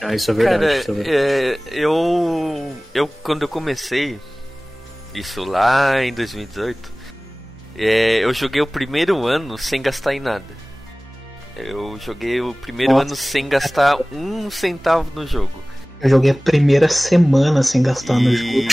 Ah, isso é verdade. Cara, isso é verdade. é, eu, eu quando eu comecei, isso lá em 2018, é, eu joguei o primeiro ano sem gastar em nada. Eu joguei o primeiro Nossa. ano sem gastar um centavo no jogo. Eu joguei a primeira semana sem gastar no jogo.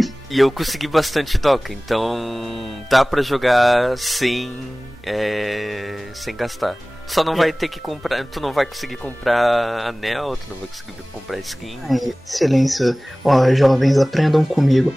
E, e eu consegui bastante doca, então dá pra jogar sem, é, sem gastar. Só não vai ter que comprar, tu não vai conseguir comprar anel, tu não vai conseguir comprar skin. Ai, silêncio. Ó, jovens, aprendam comigo.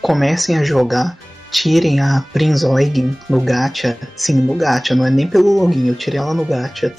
Comecem a jogar. Tirem a Prince Eugen no gacha. Sim, no gacha, não é nem pelo login. Eu tirei ela no gacha.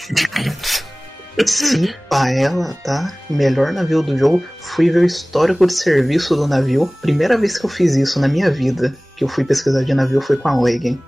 Sim, pra ela, tá? Melhor navio do jogo. Fui ver o histórico de serviço do navio. Primeira vez que eu fiz isso na minha vida, que eu fui pesquisar de navio, foi com a Eugen.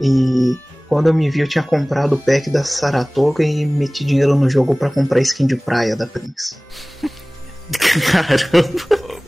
E quando eu me vi, eu tinha comprado o pack da Saratoga e meti dinheiro no jogo pra comprar skin de praia da Prince. Caramba.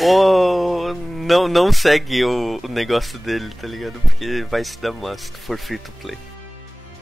Ou não, não segue o, o negócio dele, tá ligado? Porque vai se dar mal se for free to play.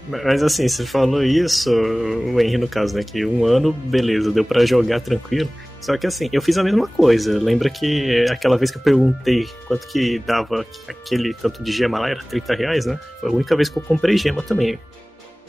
Mas assim, você falou isso, o Henry no caso, né? Que um ano, beleza, deu pra jogar tranquilo. Só que assim, eu fiz a mesma coisa. Lembra que aquela vez que eu perguntei quanto que dava aquele tanto de gema lá, era 30 reais, né? Foi a única vez que eu comprei gema também.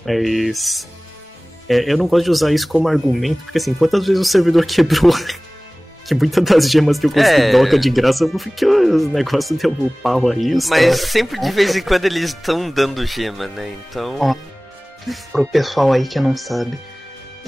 Mas. é, eu não gosto de usar isso como argumento, porque assim, quantas vezes o servidor quebrou? Que muitas das gemas que eu consegui É. doca de graça, porque os negócios deu um pau aí. Mas caras- sempre de vez em quando eles estão dando gema, né? Então. Ó. pro pessoal aí que não sabe.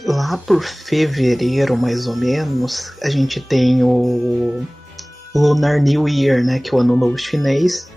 Lá por fevereiro, mais ou menos, a gente tem o Lunar New Year, né, que é o ano novo chinês,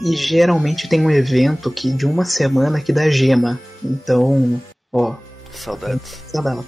e geralmente tem um evento que de uma semana que dá gema. Então, ó, Saudades. data.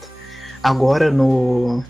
Agora no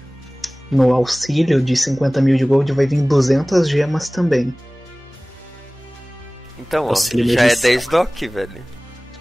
no auxílio de 50 mil de gold vai vir 200 gemas também. Então, ó, Auxílio já é medição. 10 doc, velho.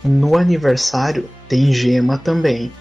No aniversário tem gema também.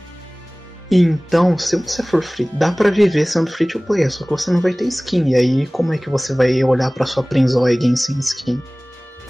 Então, se você for free, dá pra viver sendo free to play, só que você não vai ter skin. E aí, como é que você vai olhar pra sua Prince Eugen sem skin?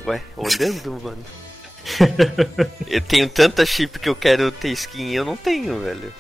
Ué, olhando, mano. eu tenho tanta chip que eu quero ter skin e eu não tenho, velho.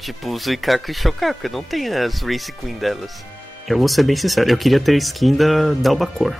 Tipo, Zuikaku e Shokaku, não tenho as Race Queen delas. Eu vou ser bem sincero, eu queria ter a skin da, da Albacor.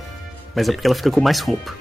Mas é porque ela fica com mais roupa.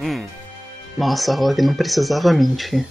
Hum, Nossa, Rogue não precisava mentir.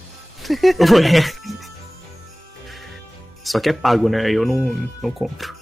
Ué. Só que é pago, né? Eu não, não compro.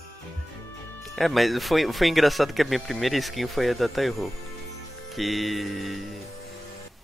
É, mas foi, foi engraçado que a minha primeira skin foi a da Taiho. Que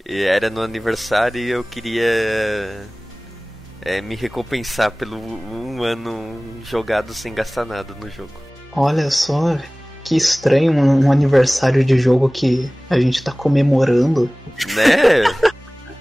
era no aniversário e eu queria é, me recompensar pelo um ano jogado sem gastar nada no jogo. Olha só, que estranho um, um aniversário de jogo que a gente tá comemorando. Né?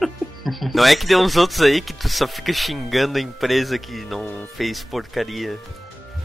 Não é que tem uns outros aí que tu só fica xingando a empresa que não fez porcaria,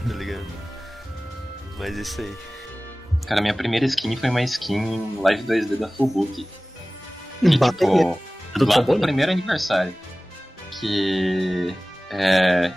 tá ligado? Mas isso aí. Cara, minha primeira skin foi uma skin live 2D da Fubuki. Que, Bateria. tipo, Do lá no primeiro aniversário. Que. É.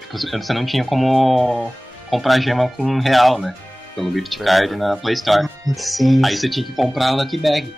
Tipo, você não tinha como comprar gema com um real, né? Pelo gift card na Play Store. Sim, Aí você tinha que comprar a Lucky Bag.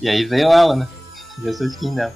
E aí veio ela, né? Veio essa skin dela.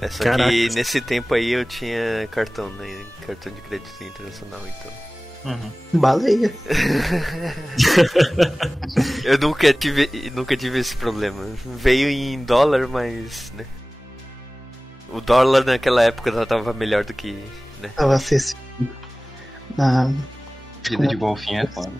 É só Caraca. que nesse tempo aí eu tinha cartão, né? Cartão de crédito internacional, então. baleia. Eu nunca tive, nunca tive esse problema. Veio em dólar, mas, né? O dólar naquela época já tava melhor do que, né? Tava acessível. Na, Vida de golfinho é foda.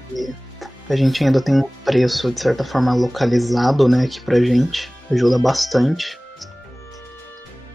A gente ainda tem um preço, de certa forma, localizado, né, aqui pra gente. Ajuda bastante.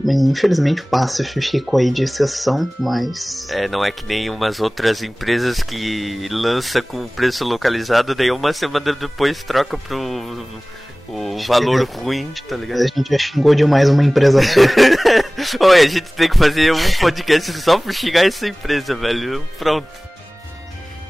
Mas, Infelizmente o passe ficou aí de exceção, mas. É, não é que nem umas outras empresas que lança com preço localizado, daí uma semana depois troca pro o valor ruim, tá ligado? A gente já xingou demais uma empresa só. Oi, a gente tem que fazer um podcast só pra xingar essa empresa, velho. Pronto.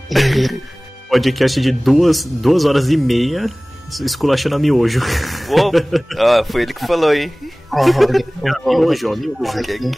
Podcast de duas, duas horas e meia esculachando a miojo. Uou, ó, foi ele que falou, hein? Miojo, ó, miojo. aqui.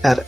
Cara,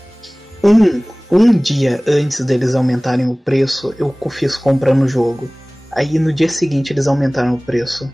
um, um dia antes deles aumentarem o preço, eu fiz compra no jogo. Aí no dia seguinte eles aumentaram o preço.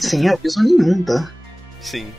Sem aviso nenhum, tá? Sim.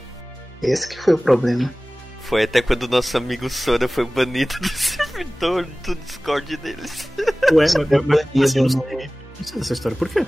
Esse que foi o problema. Foi até quando o nosso amigo Sora foi banido do servidor do Discord deles. Ué, mas, mas, mas, mas eu não Banido sei, não sei dessa história. Por quê?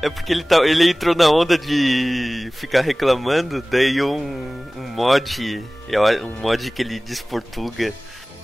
É porque ele, tá, ele entrou na onda de ficar reclamando, daí um, um mod, um mod que ele desportuga,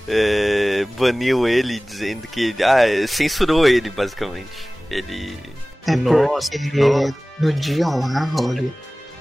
é, baniu ele dizendo que. Ah, censurou ele basicamente. Ele. É Nossa, porque nossa. no dia lá, olha,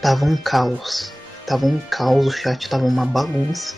tava um caos. Tava um caos, o chat tava uma bagunça.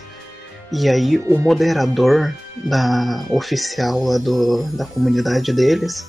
E aí o moderador da oficial lá do, da comunidade deles,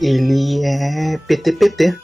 ele é PTPT.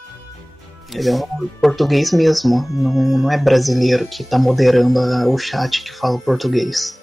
Ele é um português mesmo, não, não é brasileiro que tá moderando a- o chat que fala português.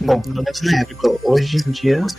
Bom, pelo menos na época. Hoje em dia.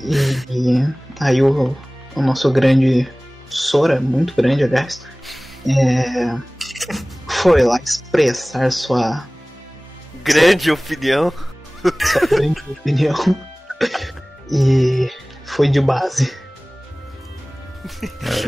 E, e aí o, o nosso grande Sora, muito grande, aliás, é, foi lá expressar sua, Grande opinião. sua grande opinião e foi de base.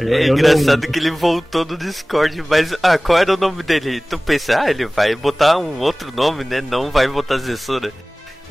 É eu não- engraçado que ele voltou no Discord, mas. Ah, qual era o nome dele? Tu pensa, ah, ele vai botar um outro nome, né? Não vai botar Zessora.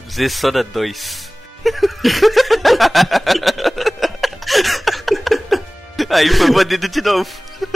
Zessora 2. Aí foi banido de novo.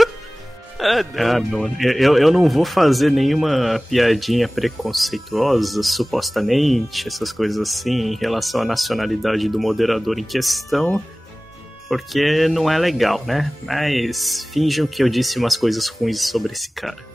ah, não. Ah, não. Eu, eu não vou fazer nenhuma piadinha preconceituosa, supostamente, essas coisas assim, em relação à nacionalidade do moderador em questão, porque não é legal, né? Mas finjam que eu disse umas coisas ruins sobre esse cara.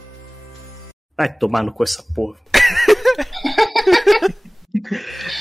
Vai tomar no cu essa porra.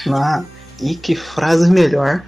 Ah, e que frase melhor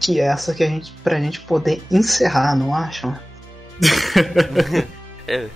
que essa que a gente, pra gente poder encerrar, não acham? É,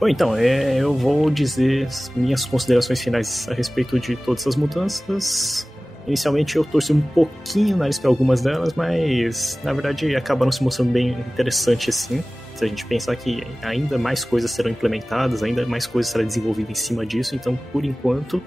Bom, então, é, eu vou dizer as minhas considerações finais a respeito de todas as mudanças. Inicialmente eu torci um pouquinho o nariz para algumas delas, mas na verdade acabaram se mostrando bem interessante assim. Se a gente pensar que ainda mais coisas serão implementadas, ainda mais coisas serão desenvolvidas em cima disso, então por enquanto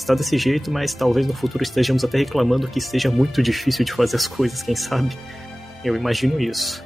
está desse jeito, mas talvez no futuro estejamos até reclamando que seja muito difícil de fazer as coisas, quem sabe? Eu imagino isso.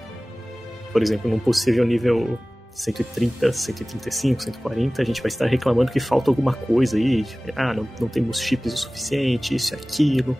Por exemplo, num possível nível 130, 135, 140, a gente vai estar reclamando que falta alguma coisa aí. Ah, não, não temos chips o suficiente, isso e aquilo.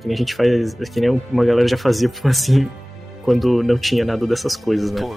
Que nem a gente faz, que nem uma galera já fazia assim, quando não tinha nada dessas coisas, né? pô.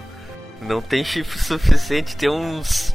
Não tem chip suficiente, tem uns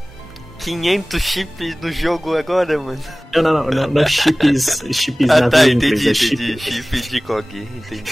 500 chips no jogo agora, mano. Não, não, não, não, não chips, chips Ah, na tá, entendi, é entendi. chip- Chip de COG, entendi.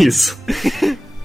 Isso.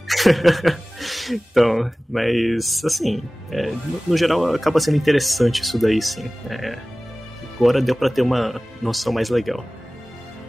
então, mas assim, é, no, no geral acaba sendo interessante isso daí, sim. É, agora deu pra ter uma noção mais legal.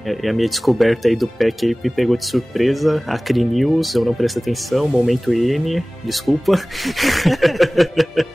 É, e a minha descoberta aí do pack aí me pegou de surpresa. Acri News, eu não prestei atenção. Momento N, desculpa.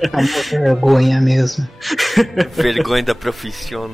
É uma vergonha mesmo. Vergonha da profissão.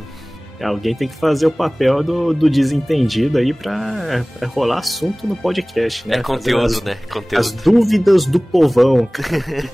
Alguém tem que fazer o papel do, do desentendido aí pra, pra rolar assunto no podcast, né? É conteúdo, Fazer né? As Conteúdo. dúvidas do povão.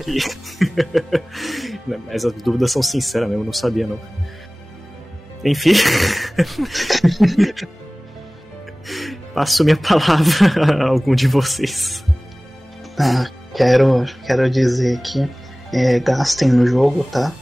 Que- Mas as dúvidas são sinceras mesmo, eu não sabia não. Enfim. Passo minha palavra a algum de vocês. Tá, quero, quero dizer que é, gastem no jogo, tá?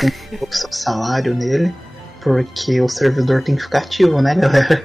Tem o seu salário nele, porque o servidor tem que ficar ativo, né, galera?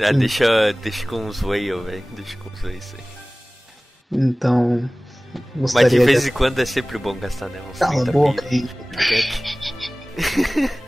Ah, deixa, deixa com os whale, velho. Deixa com os whale isso aí. Então, Mas de vez de... em quando é sempre bom gastar, né? Uns Cala a 30 boca aí.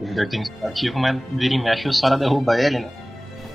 O servidor tem que estar ativo, mas vira e mexe o Sora derruba ele, né?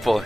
Pô,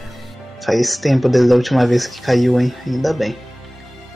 Faz tempo desde a última vez que caiu, hein? Ainda bem.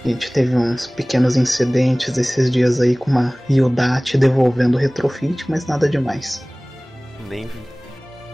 A gente teve uns pequenos incidentes esses dias aí com uma Yodate devolvendo o retrofit, mas nada demais. nem vi.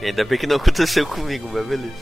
Ainda bem que não aconteceu comigo, mas beleza.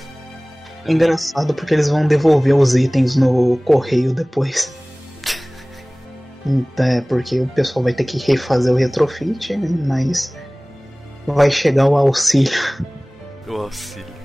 É engraçado porque eles vão devolver os itens no correio depois. Então, é porque o pessoal vai ter que refazer o retrofit, mas vai chegar o auxílio. O auxílio.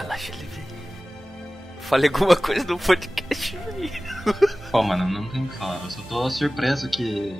Vai lá, Shelly. Falei alguma coisa no podcast, velho. Pô, mano, não tem o que falar. Eu só tô surpreso que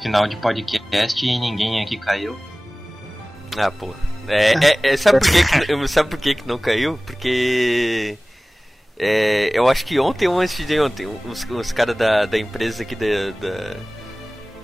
final de podcast e ninguém aqui caiu. Ah, pô. É, é, é, sabe por que, que sabe por que, que não caiu? Porque é, eu acho que ontem ou antes de ontem, os, os caras da, da empresa aqui da, da,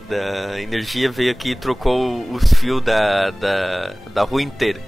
da energia veio aqui e trocou os fios da, da, da rua inteira.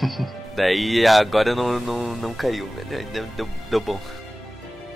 Daí agora não, não, não caiu, velho. Deu, deu, deu bom.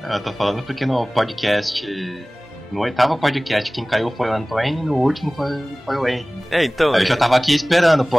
Eu tô falando porque no podcast. No oitavo podcast, quem caiu foi o Antônio e no último foi, foi o Wayne. É, então. Aí eu já tava aqui esperando, pô.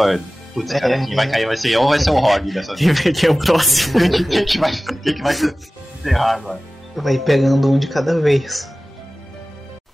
Putz, é, cara, quem vai cair vai ser eu ou vai ser o Rog dessa vez? Quem é o próximo? quem, que vai, quem que vai encerrar agora? Vai pegando um de cada vez.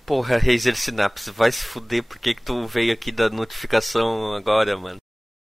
Porra, Razer Synapse, vai se fuder, por que que tu veio aqui da notificação agora, mano?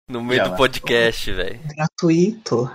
No meio do podcast, velho. Gratuito.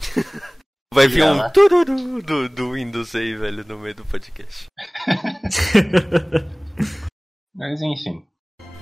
Vai vir um tururu do, do Windows aí, velho, no meio do podcast. Mas enfim.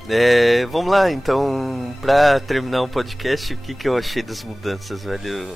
É, vamos lá, então, pra terminar o podcast, o que, que eu achei das mudanças, velho?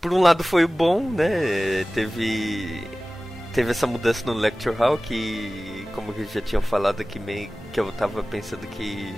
Por um lado foi bom, né? Teve teve essa mudança no Lecture Hall que, como eu já tinha falado aqui, meio que eu tava pensando que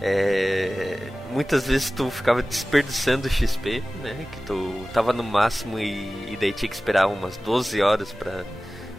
é, muitas vezes tu ficava desperdiçando XP, né? Que tu tava no máximo e, e daí tinha que esperar umas 12 horas para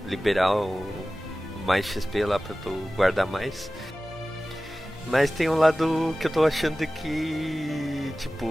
liberar o, mais XP lá pra tu guardar mais. Mas tem um lado que eu tô achando que, tipo,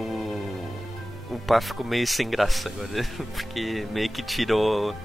o pá ficou meio sem graça agora, porque meio que tirou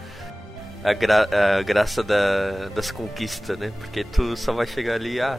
a, gra a graça da, das conquistas, né? Porque tu só vai chegar ali, ah,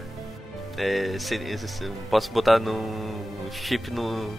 é, posso botar no chip no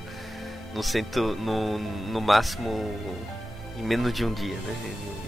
no no, no máximo em menos de um dia, né?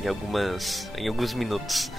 Em, algumas em alguns minutos,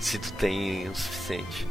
se tu tem o suficiente.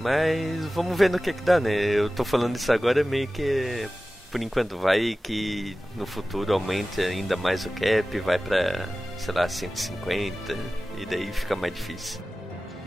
Mas vamos ver no que que dá, né? Eu tô falando isso agora meio que por enquanto vai que no futuro aumente ainda mais o cap, vai para sei lá 150 e daí fica mais difícil.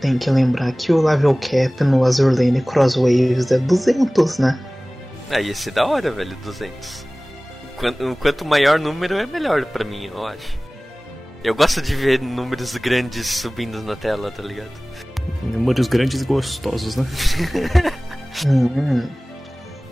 Tem que lembrar que o level cap no Azure Lane Crosswaves é 200, né? Ah, ia ser da hora, velho, 200. Quanto, quanto maior número é melhor para mim, eu acho. Eu gosto de ver números grandes subindo na tela, tá ligado? Números grandes e gostosos, né? Hum.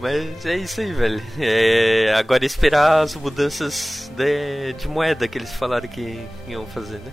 Mas é isso aí, velho. É, agora é esperar as mudanças de, de moeda que eles falaram que iam fazer, né?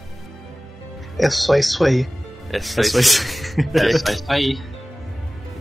É só isso aí. É só, É só isso. isso. É só isso aí.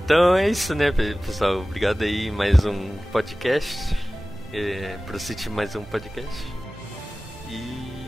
Então é isso, né, pessoal? Obrigado aí, mais um podcast. É, pra assistir mais um podcast. E...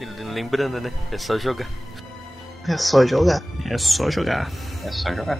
e lembrando, né? É só jogar. É só jogar. É só jogar. É só jogar.